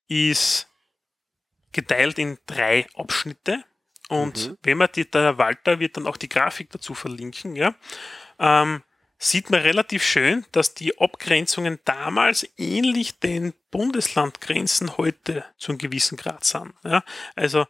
ist geteilt in drei Abschnitte. Und Mhm. wenn man die, der Walter wird dann auch die Grafik dazu verlinken, ja, ähm, sieht man relativ schön, dass die Abgrenzungen damals ähnlich den Bundeslandgrenzen heute zu einem gewissen Grad sind. Ja. Also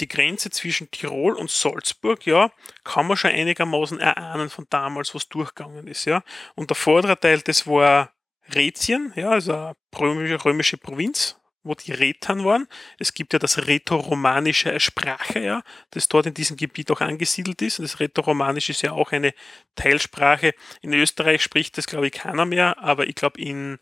die Grenze zwischen Tirol und Salzburg, ja, kann man schon einigermaßen erahnen von damals, was durchgegangen ist, ja. Und der vordere Teil, das war Rätien, ja, also eine römische, römische Provinz, wo die Rätern waren. Es gibt ja das Rätoromanische als Sprache, ja, das dort in diesem Gebiet auch angesiedelt ist. Und das Rätoromanisch ist ja auch eine Teilsprache. In Österreich spricht das, glaube ich, keiner mehr, aber ich glaube, in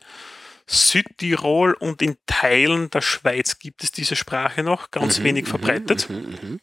Südtirol und in Teilen der Schweiz gibt es diese Sprache noch, ganz wenig verbreitet. Mhm, mhm.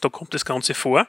Da kommt das Ganze vor.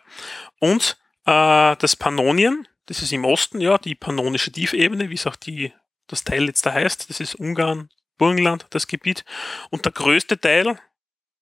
Und äh, das Pannonien, das ist im Osten, ja, die pannonische Tiefebene, wie es auch die, das Teil jetzt da heißt, das ist Ungarn, Burgenland, das Gebiet. Und der größte Teil,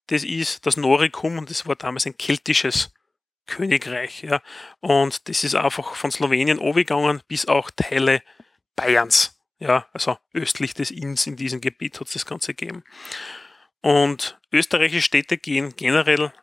das ist das Noricum und das war damals ein keltisches Königreich. Ja. Und das ist einfach von Slowenien overgegangen bis auch Teile Bayerns. Ja, also östlich des Inns in diesem Gebiet hat es das Ganze gegeben. Und österreichische Städte gehen generell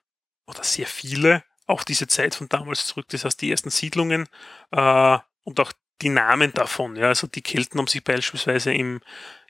oder sehr viele auf diese Zeit von damals zurück. Das heißt, die ersten Siedlungen äh, und auch die Namen davon. Ja, also die Kelten haben sich beispielsweise im,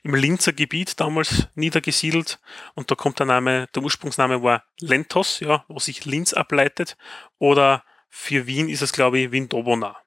im Linzer Gebiet damals niedergesiedelt und da kommt der Name, der Ursprungsname war Lentos, ja, wo sich Linz ableitet. Oder für Wien ist es, glaube ich, Windobona.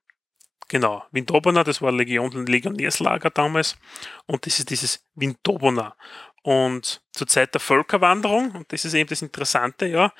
Genau, Windobona, das war Legion, Legionärslager damals und das ist dieses Windobona. Und zur Zeit der Völkerwanderung, und das ist eben das Interessante, ja,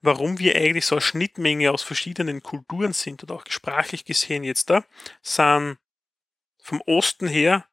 warum wir eigentlich so eine Schnittmenge aus verschiedenen Kulturen sind und auch sprachlich gesehen jetzt da, sind vom Osten her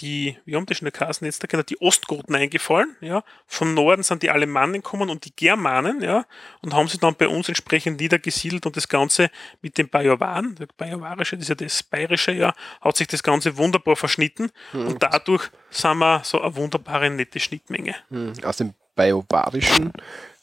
die, wie haben die schon Kassen jetzt da genau, die Ostgoten eingefallen, ja. Vom Norden sind die Alemannen gekommen und die Germanen, ja, und haben sich dann bei uns entsprechend niedergesiedelt und das Ganze mit dem Bajowan, der Bajovarische, das ist ja das Bayerische, ja, hat sich das Ganze wunderbar verschnitten und dadurch sind wir so eine wunderbare, nette Schnittmenge. Mhm. Aus dem Bayobarischen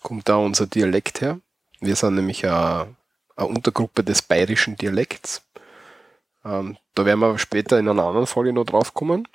kommt da unser Dialekt her. Wir sind nämlich eine, eine Untergruppe des bayerischen Dialekts. Ähm, da werden wir später in einer anderen Folge noch drauf kommen.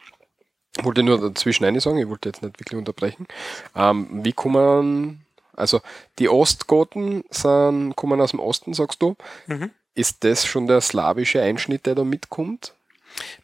Ich wollte nur dazwischen eine sagen, ich wollte jetzt nicht wirklich unterbrechen. Ähm, wie kommen, also die Ostgoten sind, kommen aus dem Osten, sagst du. Mhm. Ist das schon der slawische Einschnitt, der da mitkommt?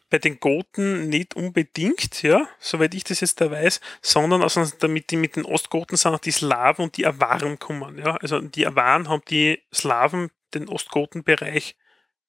bei den Goten nicht unbedingt, ja, soweit ich das jetzt da weiß, sondern also damit die mit den Ostgoten sind auch die Slawen und die Awaren kommen, ja. Also die Awaren haben die Slawen, den Ostgotenbereich,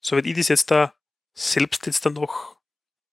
soweit ich das jetzt da selbst jetzt da noch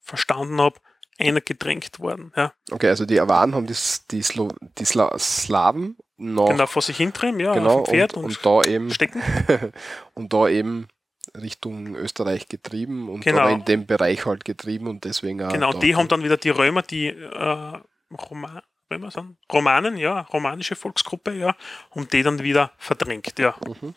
verstanden habe, einer gedrängt worden, ja. Okay, also die Awaren haben die, die, Slo die Sla Slawen noch Genau vor sich hintreiben, ja, genau, auf dem Pferd und, und, und da eben stecken. und da eben Richtung Österreich getrieben und Genau. in dem Bereich halt getrieben und deswegen auch Genau, die haben dann wieder die Römer, die äh, Roma, Römer sind, Romanen, ja, romanische Volksgruppe, ja, und die dann wieder verdrängt, ja. Mhm,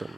okay.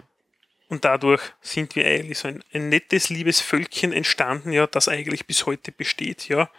Und dadurch sind wir eigentlich so ein, ein nettes, liebes Völkchen entstanden, ja, das eigentlich bis heute besteht, ja.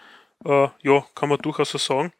Äh, ja, kann man durchaus so sagen.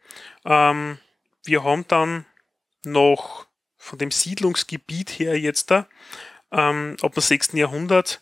Ähm, wir haben dann noch von dem Siedlungsgebiet her jetzt da, ähm, ab dem 6. Jahrhundert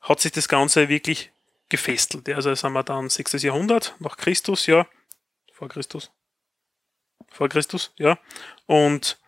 hat sich das Ganze wirklich gefesselt. Ja. Also sind wir dann 6. Jahrhundert nach Christus, ja. Vor Christus. Vor Christus, ja. Und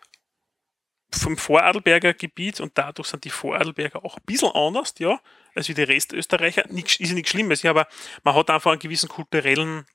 vom Vorarlberger Gebiet und dadurch sind die Vorarlberger auch ein bisschen anders, ja, als wie die Restösterreicher. Nicht, ist ja nichts Schlimmes, ja, aber man hat einfach einen gewissen kulturellen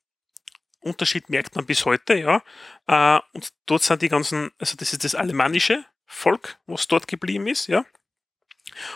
Unterschied, merkt man bis heute, ja. Äh, und dort sind die ganzen, also das ist das alemannische Volk, was dort geblieben ist, ja.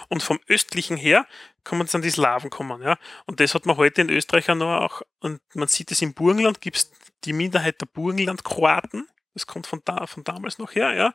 Und vom östlichen her kommen dann die Slawen kommen, ja. Und das hat man heute in Österreich noch auch, und man sieht es im Burgenland, gibt es die Minderheit der Burgenland-Kroaten, das kommt von, da, von damals noch her, ja.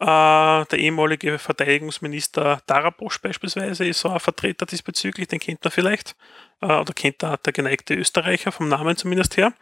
Äh, der ehemalige Verteidigungsminister Darabosch beispielsweise ist so ein Vertreter diesbezüglich, den kennt man vielleicht. Äh, oder kennt der, der geneigte Österreicher, vom Namen zumindest her.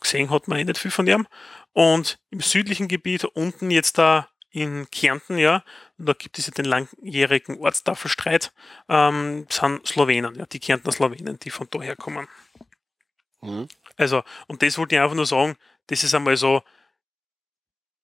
Gesehen hat man eh nicht viel von ihm. Und im südlichen Gebiet, unten jetzt da in Kärnten, ja, da gibt es ja den langjährigen Ortstafelstreit, ähm, sind Slowenen, ja, die Kärntner Slowenen, die von daher kommen. Mhm. Also, und das wollte ich einfach nur sagen, das ist einmal so,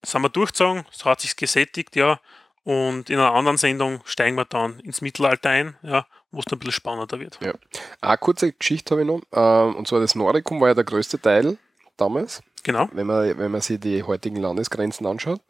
sind wir durchgezogen, es hat sich gesättigt, ja, und in einer anderen Sendung steigen wir dann ins Mittelalter ein, ja, wo es dann ein bisschen spannender wird. Ja. Eine kurze Geschichte habe ich noch, ähm, und zwar das Noricum war ja der größte Teil damals. Genau. Wenn man, wenn man sich die heutigen Landesgrenzen anschaut.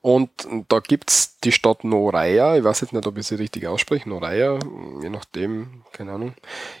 Und da gibt es die Stadt Noreia, ich weiß jetzt nicht, ob ich sie richtig ausspreche, Noreia, je nachdem, keine Ahnung.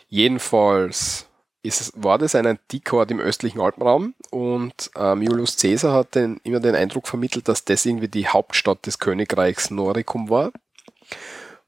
Jedenfalls ist, war das ein Antikort im östlichen Alpenraum und ähm, Julius Caesar hat den, immer den Eindruck vermittelt, dass das irgendwie die Hauptstadt des Königreichs Noricum war.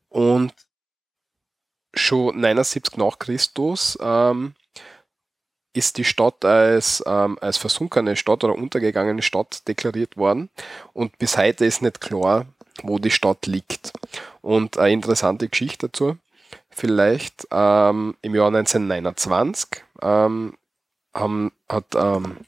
Und schon 79 nach Christus ähm, ist die Stadt als, ähm, als versunkene Stadt oder untergegangene Stadt deklariert worden. Und bis heute ist nicht klar, wo die Stadt liegt. Und eine interessante Geschichte dazu vielleicht ähm, im Jahr 1929 ähm, haben, hat ähm,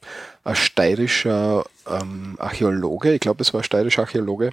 ein steirischer ähm, Archäologe, ich glaube es war ein steirischer Archäologe,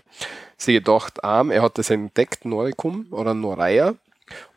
sich gedacht, ähm, er hat das entdeckt, Noricum oder Noreia,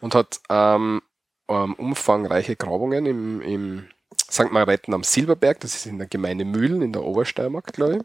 und hat ähm, umfangreiche Grabungen im, im St. Margrethen am Silberberg, das ist in der Gemeinde Mühlen in der Obersteiermark, glaube ich.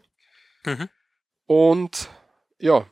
Mhm. Und ja,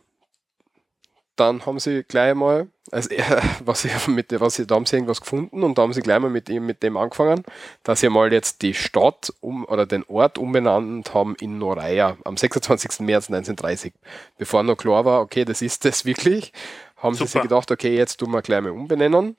dann haben sie gleich mal, also er, was sie mit, was sie, da haben sie irgendwas gefunden und da haben sie gleich mal mit ihm, mit dem angefangen, dass sie mal jetzt die Stadt um, oder den Ort umbenannt haben in Noreia am 26. März 1930. Bevor noch klar war, okay, das ist das wirklich, haben Super. sie sich gedacht, okay, jetzt tun wir gleich mal umbenennen.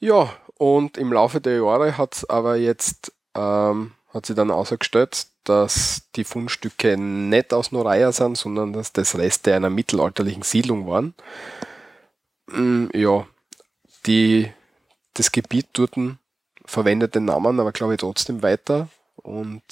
Ja, und im Laufe der Jahre hat es aber jetzt, ähm, hat sie dann ausgestellt, dass die Fundstücke nicht aus Noreia sind, sondern dass das Reste einer mittelalterlichen Siedlung waren. Mm, ja, die, das Gebiet dort verwendet den Namen, aber glaube ich trotzdem weiter und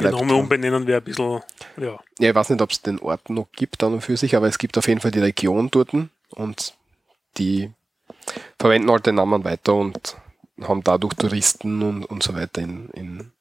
den Namen umbenennen wäre ein bisschen, ja. Ja, ich weiß nicht, ob es den Ort noch gibt an und für sich, aber es gibt auf jeden Fall die Region dort und die verwenden halt den Namen weiter und haben dadurch Touristen und, und so weiter in, in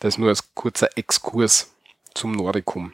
das nur als kurzer Exkurs zum Noricum.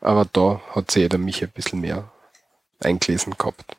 Aber da hat sich jeder mich ein bisschen mehr eingelesen gehabt.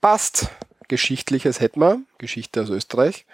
Passt. Geschichtliches hätten wir. Geschichte aus Österreich.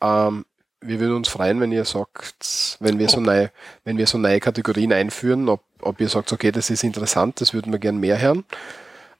Ähm, wir würden uns freuen, wenn ihr sagt, wenn wir so neue, wenn wir so neue Kategorien einführen, ob, ob ihr sagt, okay, das ist interessant, das würden wir gern mehr hören.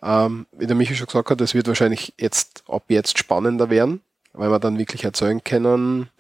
Ähm, wie der Michael schon gesagt hat, das wird wahrscheinlich jetzt, ab jetzt spannender werden, weil wir dann wirklich erzeugen können,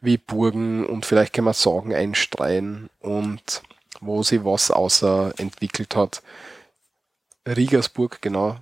wie Burgen und vielleicht kann man Sagen einstreuen und wo sie was außer entwickelt hat. Riegersburg, genau.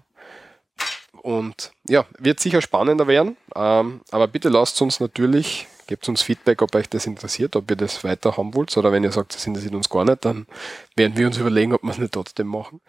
Und ja, wird sicher spannender werden, ähm, aber bitte lasst uns natürlich, gebt uns Feedback, ob euch das interessiert, ob ihr das weiter haben wollt oder wenn ihr sagt, das interessiert uns gar nicht, dann werden wir uns überlegen, ob wir es nicht trotzdem machen.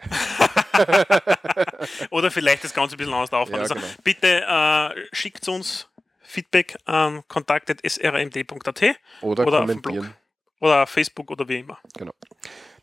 oder vielleicht das Ganze ein bisschen anders aufbauen. Ja, also genau. bitte äh, schickt uns Feedback an kontakt.srmd.at oder, oder kommentieren. Oder Facebook oder wie immer. Genau.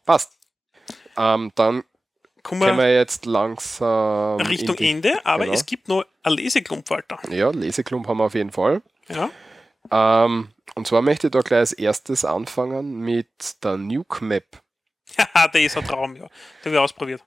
Passt. Ähm, dann kommen wir, wir jetzt langsam Richtung die, Ende, aber genau. es gibt noch ein Leseklump, Walter. Ja, Leseklump haben wir auf jeden Fall. Ja. Ähm, und zwar möchte ich da gleich als erstes anfangen mit der Nuke Map. Ja, der ist ein Traum, ja. Den wir ausprobiert.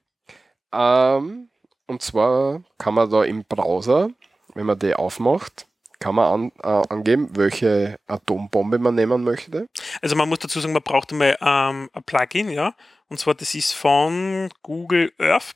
Ähm, und zwar kann man da im Browser, wenn man die aufmacht, kann man an, äh, angeben, welche Atombombe man nehmen möchte? Also man muss dazu sagen, man braucht einmal ähm, ein Plugin, ja. Und zwar das ist von Google Earth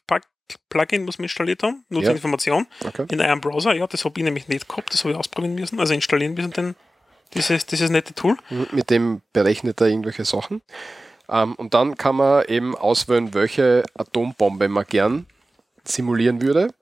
Plugin, muss man installiert haben. Nur ja. zur Information. Okay. In einem Browser, ja, das habe ich nämlich nicht gehabt, das habe ich ausprobieren müssen, also installieren müssen, den, dieses, dieses nette Tool. Mit dem berechnet er irgendwelche Sachen. Ähm, und dann kann man eben auswählen, welche Atombombe man gern simulieren würde.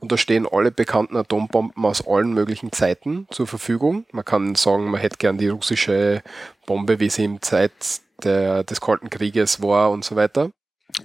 Und da stehen alle bekannten Atombomben aus allen möglichen Zeiten zur Verfügung. Man kann sagen, man hätte gern die russische Bombe, wie sie im Zeit der, des Kalten Krieges war und so weiter.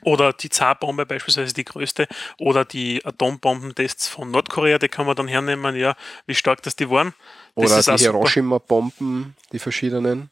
Oder die Zarbombe beispielsweise die größte. Oder die Atombombentests von Nordkorea, die kann man dann hernehmen, ja, wie stark das die waren. Das Oder die. Hiroshima-Bomben, die verschiedenen.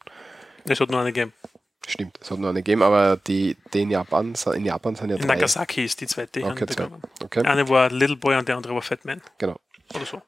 Es hat nur eine gegeben. Stimmt, es hat nur eine gegeben, aber die, die in Japan, in Japan sind ja drei. Nagasaki ist die zweite Okay, zwei. Okay, Eine war Little Boy und der andere war Fat Man. genau. Oder so.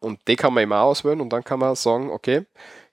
Und die kann man immer auswählen und dann kann man sagen, okay,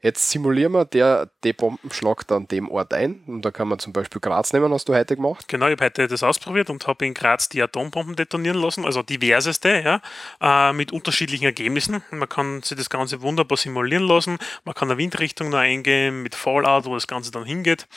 jetzt simulieren wir, der, die Bomben schlagt an dem Ort ein. Und da kann man zum Beispiel Graz nehmen, hast du heute gemacht. Genau, ich habe heute das ausprobiert und habe in Graz die Atombomben detonieren lassen, also diverseste, ja, äh, mit unterschiedlichen Ergebnissen. Man kann sich das Ganze wunderbar simulieren lassen. Man kann eine Windrichtung noch eingeben mit Fallout, wo das Ganze dann hingeht.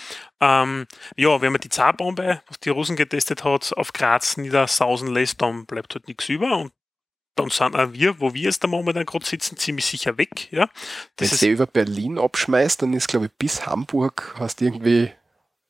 Ähm, ja, wenn man die Zarbombe, was die Russen getestet hat, auf Graz niedersausen lässt, dann bleibt halt nichts über und dann sind auch wir, wo wir jetzt da momentan gerade sitzen, ziemlich sicher weg. Ja. Wenn Das du ist die über Berlin abschmeißt, dann ist, glaube ich, bis Hamburg hast du irgendwie,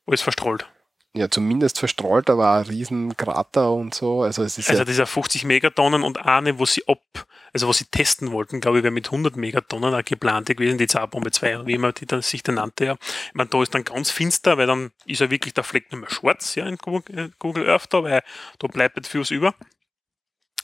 alles verstrahlt. ja, zumindest verstrahlt, aber ein riesen Krater und so. Also es ist Also ja, dieser 50 Megatonnen und eine, wo sie ab, also wo sie testen wollten, glaube ich, wäre mit 100 Megatonnen eine geplante gewesen, die Zarbombe 2, oder wie immer die dann, sich dann nannte. Ja. Ich meine, da ist dann ganz finster, weil dann ist ja wirklich der Fleck nicht mehr schwarz ja, in Google äh, Google Earth da, weil da bleibt nicht viel über.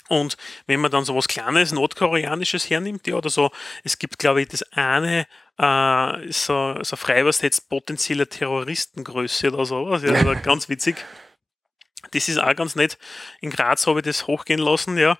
Und wenn man dann so was Kleines, Nordkoreanisches hernimmt, ja, oder so, es gibt, glaube ich, das eine, äh, so, so frei übersetzt potenzielle Terroristengröße oder sowas, ja, also ganz witzig. Das ist auch ganz nett. In Graz habe ich das hochgehen lassen, ja.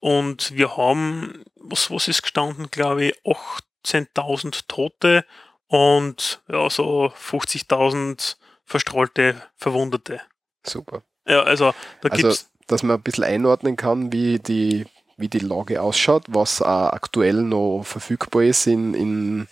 Und wir haben, was, was ist gestanden, glaube ich, 18.000 Tote und ja, so 50.000 verstrahlte Verwundete. super. Ja, also da Also, gibt's dass man ein bisschen einordnen kann, wie die, wie die Lage ausschaut, was auch aktuell noch verfügbar ist in, in,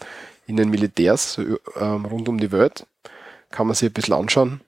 in den Militärs ähm, rund um die Welt. Kann man sich ein bisschen anschauen.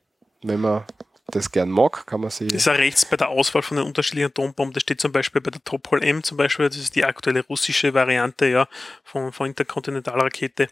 Wenn man das gern mag, kann man sich. Das ist auch rechts bei der Auswahl von den unterschiedlichen Atombomben. Das steht zum Beispiel bei der Topol M zum Beispiel, das ist die aktuelle russische Variante ja, von, von Interkontinentalrakete.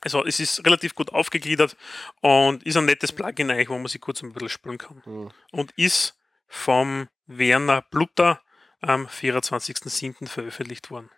Also es ist relativ gut aufgegliedert und ist ein nettes Plugin eigentlich, wo man sich kurz ein bisschen spülen kann. Hm. Und ist vom Werner Blutter am 24.07. veröffentlicht worden.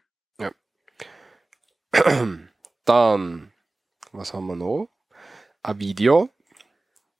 Dann, was haben wir noch? Ein Video,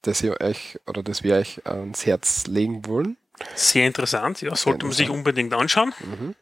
das ihr euch oder das wir euch ans Herz legen wollen. Sehr interessant, ja, sollte man sich unbedingt anschauen. Mhm.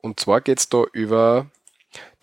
Und zwar geht es da über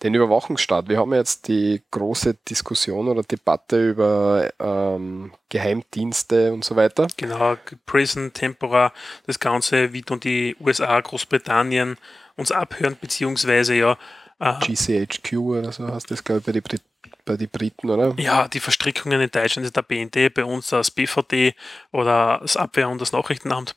den Überwachungsstaat. Wir haben jetzt die große Diskussion oder Debatte über ähm, Geheimdienste und so weiter. Genau, Prison, Tempora, das Ganze, wie dann die USA, Großbritannien uns abhören, beziehungsweise ja, äh, GCHQ oder so heißt das, glaube ich, bei den Brit bei die Briten, oder? ja, die Verstrickungen in Deutschland ist der BND, bei uns das BVD oder das Abwehr- und das Nachrichtenamt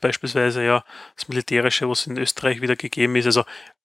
beispielsweise, ja, das Militärische, was in Österreich wieder gegeben ist. Also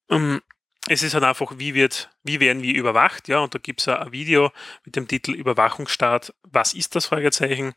ähm, es ist halt einfach, wie wird, wie werden wir überwacht, ja, und da gibt es ein Video mit dem Titel Überwachungsstaat, was ist das Fragezeichen,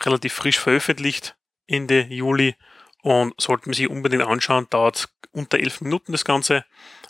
relativ frisch veröffentlicht, Ende Juli und sollten wir sich unbedingt anschauen, dauert unter elf Minuten das Ganze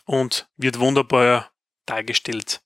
und wird wunderbar dargestellt,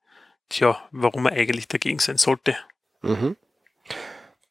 tja, warum man eigentlich dagegen sein sollte. Mhm.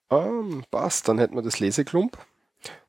Ähm, passt, dann hätten wir das Leseklump.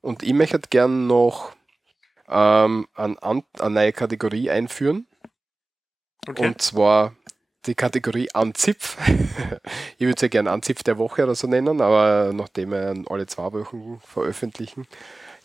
Und ich möchte gern noch ähm, an, eine neue Kategorie einführen. Okay. Und zwar die Kategorie Anzipf. ich würde sie gerne Anzipf der Woche oder so nennen, aber nachdem wir alle zwei Wochen veröffentlichen.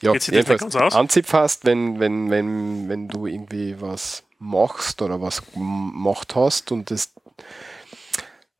Ja, jedenfalls? Anzipf hast, wenn, wenn, wenn, wenn du irgendwie was machst oder was gemacht hast und das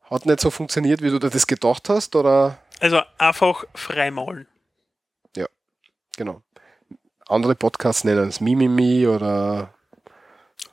hat nicht so funktioniert, wie du dir das gedacht hast, oder Also einfach freimaulen. genau. Andere Podcasts nennen es Mimimi oder,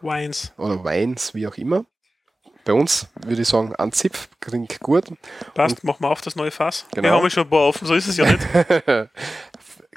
Wines. oder Weins, wie auch immer. Bei uns würde ich sagen, Anzipf klingt gut. Passt, machen wir auf das neue Fass. Genau. Wir haben ja schon ein paar offen, so ist es ja nicht.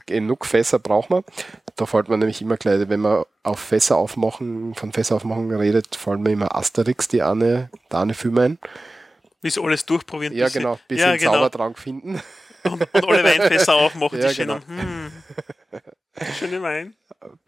Genug Fässer braucht man. Da fällt man nämlich immer gleich, wenn man auf Fässer aufmachen, von Fässer aufmachen redet, fallen mir immer Asterix, die eine, der eine Film ein. Wie sie alles durchprobieren. Ja, bis sie- genau, bis ja, genau. Zaubertrank finden. Und, und alle Weinfässer aufmachen, Ja, die schönen. genau. Hm, schöne Wein.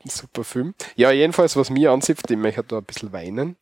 Super Film. Ja, jedenfalls, was mir ansieht, ich möchte da ein bisschen weinen.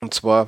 Und zwar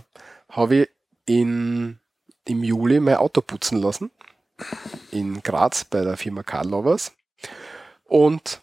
habe ich in im Juli mein Auto putzen lassen. In Graz bei der Firma Karl Lovers. Und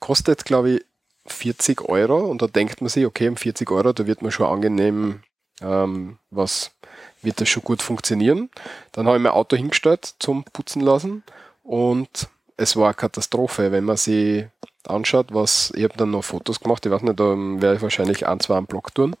kostet, glaube ich, 40 Euro. Und da denkt man sich, okay, um 40 Euro, da wird man schon angenehm, ähm, was wird das schon gut funktionieren. Dann habe ich mein Auto hingestellt zum Putzen lassen und es war eine Katastrophe, wenn man sich anschaut, was, ich habe dann noch Fotos gemacht, ich weiß nicht, da werde ich wahrscheinlich ein, zwei am Blog tun.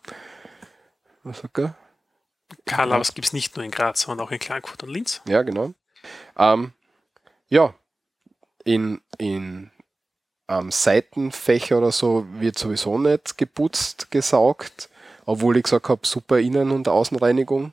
Was sagt er? Karl, aber es gibt es nicht nur in Graz, sondern auch in Klagenfurt und Linz. Ja, genau. Ähm, ja, in, in ähm, Seitenfächer oder so wird sowieso nicht geputzt, gesaugt, obwohl ich gesagt habe, super Innen- und Außenreinigung.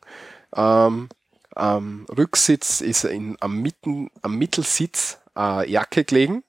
Ähm, am Rücksitz ist in, am, Mitten, am Mittelsitz eine Jacke gelegen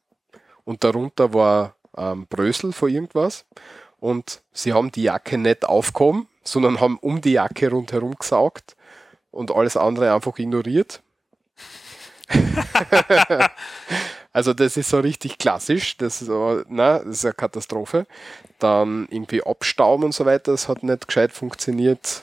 und darunter war ähm, Brösel vor irgendwas. Und sie haben die Jacke nicht aufgehoben, sondern haben um die Jacke rundherum gesaugt und alles andere einfach ignoriert. also das ist so richtig klassisch, das ist, aber, na, das ist eine Katastrophe. Dann irgendwie abstauben und so weiter, das hat nicht gescheit funktioniert.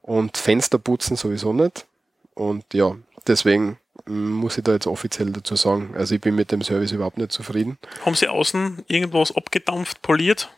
Und Fenster putzen sowieso nicht. Und ja, deswegen muss ich da jetzt offiziell dazu sagen, also ich bin mit dem Service überhaupt nicht zufrieden. Haben Sie außen irgendwas abgedampft, poliert?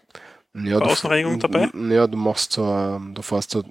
Ja, War Außenreinigung dabei? Ja, du machst so, ähm, du fährst so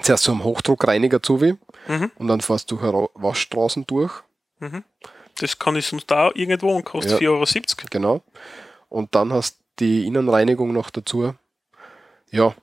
zuerst so einen Hochdruckreiniger zu wie Mhm. und dann fährst du Waschstraßen durch, Das kann ich sonst da irgendwo und kostet Ja. 4,70 Euro. genau. Und dann hast die Innenreinigung noch dazu. Ja,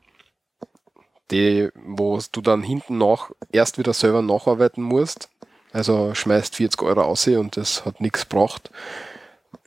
die, wo du dann hinten nach erst wieder selber nacharbeiten musst. Also schmeißt 40 Euro aus und das hat nichts gebracht.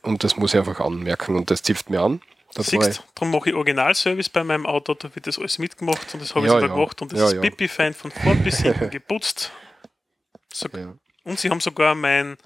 Und das muss ich einfach anmerken und das zipft mir an. Das Siehst, darum mache ich Originalservice bei meinem Auto, da wird das alles mitgemacht und das habe Ja, ich sogar ja. gemacht und das Ja, ist ja. pipi-fein von vorn bis hinten geputzt. So, und sie haben sogar mein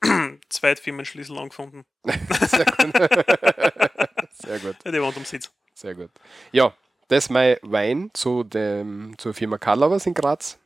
Zweitfirmenschlüssel angefunden. Sehr gut. Sehr gut. Ja, am Sitz. Sehr gut. Ja, das ist mein Wein zu dem, zur Firma Karlovers in Graz.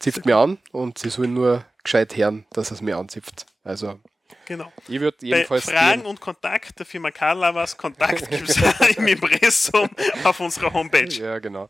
Zipft mir an und sie sollen nur gescheit hören, dass es mir anzipft. Also, Genau. ich würde Bei jedenfalls. Fragen gehen- und Kontakt der Firma Karlavas, Kontakt gibt es im Impressum auf unserer Homepage. Ja, genau.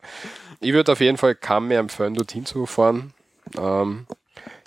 Ich würde auf jeden Fall kaum mehr empfehlen, dorthin zu fahren. Ähm,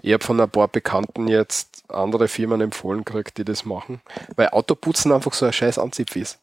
ich habe von ein paar Bekannten jetzt andere Firmen empfohlen gekriegt, die das machen, weil Autoputzen einfach so ein scheiß Anzipf ist.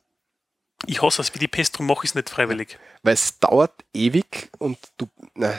Ich hasse es wie die Pest, darum mache ich es nicht freiwillig. Weil es dauert ewig und du, na,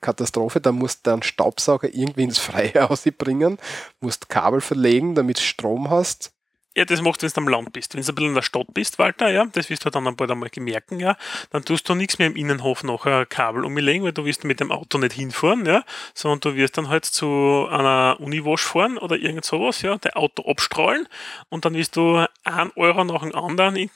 Katastrophe, da musst du einen Staubsauger irgendwie ins Freie ausbringen, musst Kabel verlegen, damit du Strom hast. Ja, das machst du, wenn du am Land bist. Wenn du ein bisschen in der Stadt bist, Walter, ja, das wirst du dann bald einmal gemerken, ja, dann tust du nichts mehr im Innenhof noch ein Kabel umlegen, weil du wirst mit dem Auto nicht hinfahren, ja, sondern du wirst dann halt zu einer Uniwash fahren oder irgend sowas, ja, dein Auto abstrahlen und dann wirst du einen Euro nach dem anderen in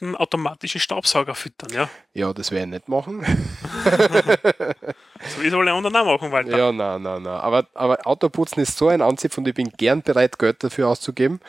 den automatischen Staubsauger füttern, ja. Ja, das werde ich nicht machen. So wie alle anderen auch machen, Walter. Ja, nein, nein, nein. Aber, aber Autoputzen ist so ein Anzipf und ich bin gern bereit, Geld dafür auszugeben,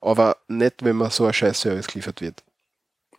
aber nicht, wenn mir so ein scheiß Service geliefert wird.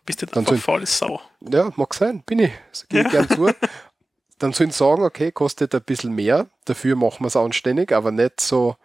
Bist du Dann einfach soll- faule Sau. Ja, mag sein, bin ich. Das gebe ich gern zu. Dann sollen sie sagen, okay, kostet ein bisschen mehr, dafür machen wir es anständig, aber nicht so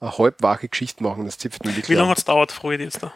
eine halbwache Geschichte machen, das zipft mir Wie lange an. hat es dauert, dich jetzt da?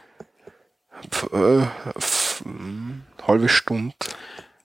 Pf, äh, pf, mm, halbe Stunde,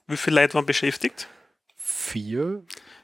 Wie viele Leute waren beschäftigt? Vier.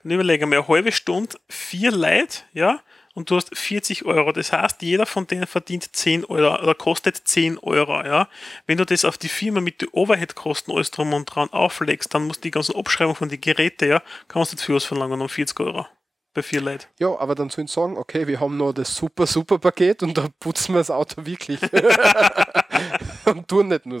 Dann überlege mal, eine halbe Stunde, vier Leute, ja, und du hast 40 Euro. Das heißt, jeder von denen verdient 10 Euro oder kostet 10 Euro, ja. Wenn du das auf die Firma mit den Overhead-Kosten alles drum und dran auflegst, dann musst du die ganzen Abschreibungen von den Geräten, ja, kannst du nicht für was verlangen um 40 Euro. Bei vier Leuten. Ja, aber dann sollen sie sagen, okay, wir haben noch das super, super Paket und da putzen wir das Auto wirklich. und tun nicht nur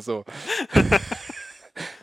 so.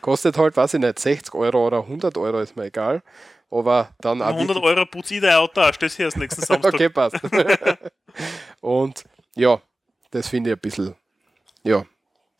Kostet halt, weiß ich nicht, 60 Euro oder 100 Euro, ist mir egal. Aber dann auch 100 wirklich- Euro putze ich dein Auto aus, stell's her, nächsten Samstag. Okay, passt. und ja, das finde ich ein bisschen, ja,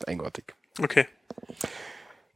eigenartig. okay.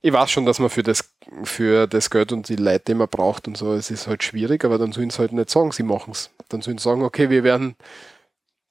Ich weiß schon, dass man für das, für das Geld und die Leute, die man braucht und so, es ist halt schwierig, aber dann sollen sie halt nicht sagen, sie machen es. Dann sollen sie sagen, okay, wir werden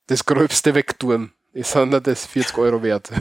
das Gröbste wegtun. Ist dann das 40 Euro wert.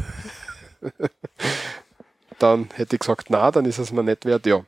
dann hätte ich gesagt, na, dann ist es mir nicht wert. Ja,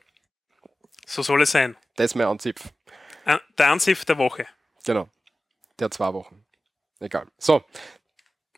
So soll es sein. das ist mein Anzipf. Äh, Der Ansiff der Woche. Genau. Der zwei Wochen. Egal. So,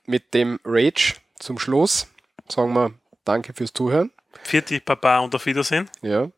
mit dem Rage zum Schluss sagen wir Danke fürs Zuhören. Vierte Papa und auf Wiedersehen. Ja.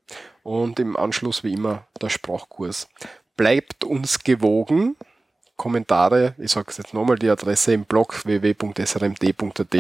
Und im Anschluss wie immer der Sprachkurs. Bleibt uns gewogen. Kommentare, ich sage es jetzt nochmal, die Adresse im Blog www.srmd.at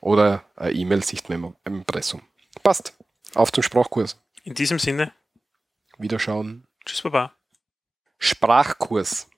oder eine E-Mail sicht im Impressum. Passt. Auf zum Sprachkurs. In diesem Sinne, Wiederschauen. tschüss, baba. Sprachkurs.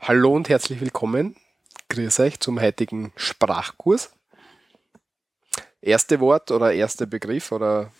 Hallo und herzlich willkommen. Grüß euch zum heutigen Sprachkurs. Erste Wort oder erster Begriff oder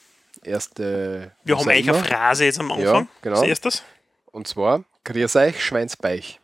erste. Wir haben eigentlich eine. Phrase jetzt am Anfang. genau. Als erstes. Und zwar Grüß euch, Schweinsbeich.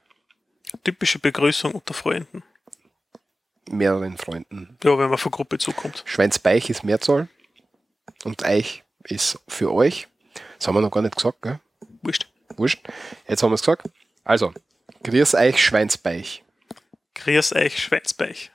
Typische Begrüßung unter Freunden. Mehreren Freunden. Ja, wenn man von Gruppe zukommt. Schweinsbeich ist Mehrzahl und Eich ist für euch. Das haben wir noch gar nicht gesagt, gell? Wurscht. Wurscht. Jetzt haben wir es gesagt. Also, Grüß euch, Schweinsbeich. Grüß euch, Schweinsbeich.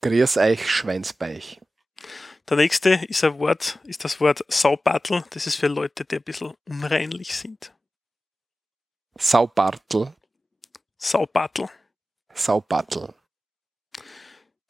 Grüß euch, Schweinsbeich. Der nächste ist ein Wort, ist das Wort Saubattel. Das ist für Leute, die ein bisschen unreinlich sind. Saubartel. Saubattel. Saubattel.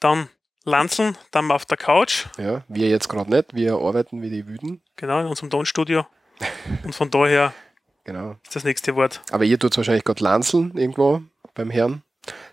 Dann Lanzeln, dann mal auf der Couch. Ja, wir jetzt gerade nicht, wir arbeiten wie die Wüden. Genau, in unserem Tonstudio. Und von daher Genau. ist das nächste Wort Aber ihr tut wahrscheinlich gerade Lanzeln irgendwo beim Herrn.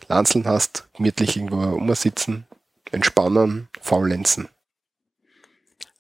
Lanzeln heißt gemütlich irgendwo umsitzen, entspannen, faulenzen.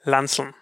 Lanzeln.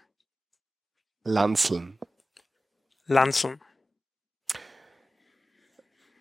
Lanzeln. Lanzeln.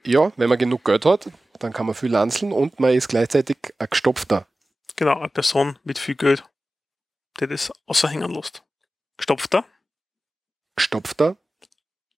Ja, wenn man genug Geld hat, dann kann man viel lanzeln und man ist gleichzeitig ein gestopfter. Genau, eine Person mit viel Geld, die das außerhängen lässt. Gestopfter, Gestopfter.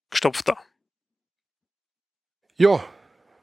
gestopfter. Ja,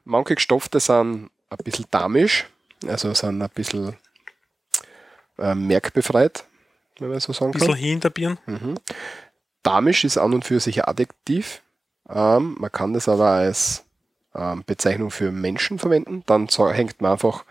manche Gestopfte sind ein bisschen damisch, also sind ein bisschen äh, merkbefreit, wenn man so sagen Ein bisschen kann. hinterbieren. Mhm. Damisch ist an und für sich ein Adjektiv. Ähm, man kann das aber als ähm, Bezeichnung für Menschen verwenden. Dann hängt man einfach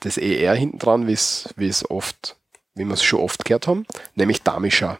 das ER hinten dran, wie es oft, wie wir es schon oft gehört haben, nämlich damischer.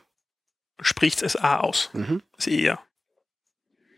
Spricht es A aus. Mhm. Das.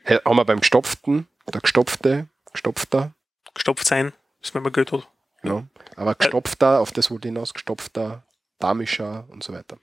He- Haben wir beim Gestopften, der Gestopfte, Gestopfter, Gestopft sein, ist wenn man Geld hat. ja. aber Gestopfter, auf das ich hinaus, Gestopfter, damischer und so weiter.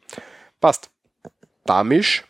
Passt. Damisch,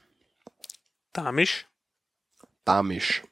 Damisch. damisch.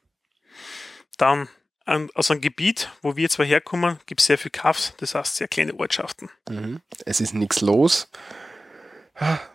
Dann an, aus einem Gebiet, wo wir zwei herkommen, gibt es sehr viel Kaffs, das heißt sehr kleine Ortschaften. Mhm. Es ist nichts los.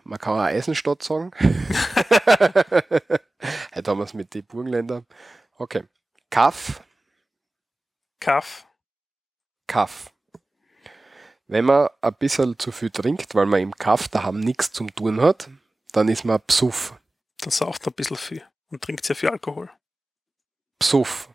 Man kann auch Eisenstadt sagen. Heute haben wir es mit den Burgenländern. Okay. Kaff, Kaff, Kaff. Wenn man ein bisschen zu viel trinkt, weil man im Kaff daheim nichts zum tun hat, dann ist man Psuff. dann sauft man ein bisschen viel und trinkt sehr viel Alkohol. Psuff.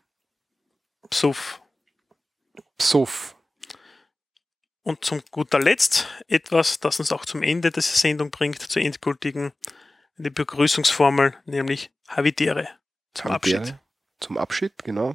Psuff. Psuff. Und zum guter Letzt etwas, das uns auch zum Ende dieser Sendung bringt, zur endgültigen eine Begrüßungsformel, nämlich Havidere zum Habe die Abschied. Ehre. Zum Abschied, genau.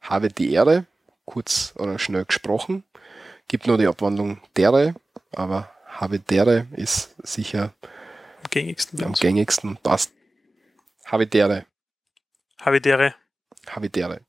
Habe die Ehre, kurz oder schnell gesprochen. Gibt nur die Abwandlung dere, aber habe dere ist sicher Am gängigsten am gängigsten passt. Habitäre, Havidere. Habitäre.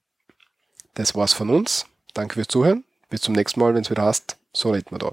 Das war's von uns. Danke fürs Zuhören. Bis zum nächsten Mal, wenn es wieder heißt, so reden wir da.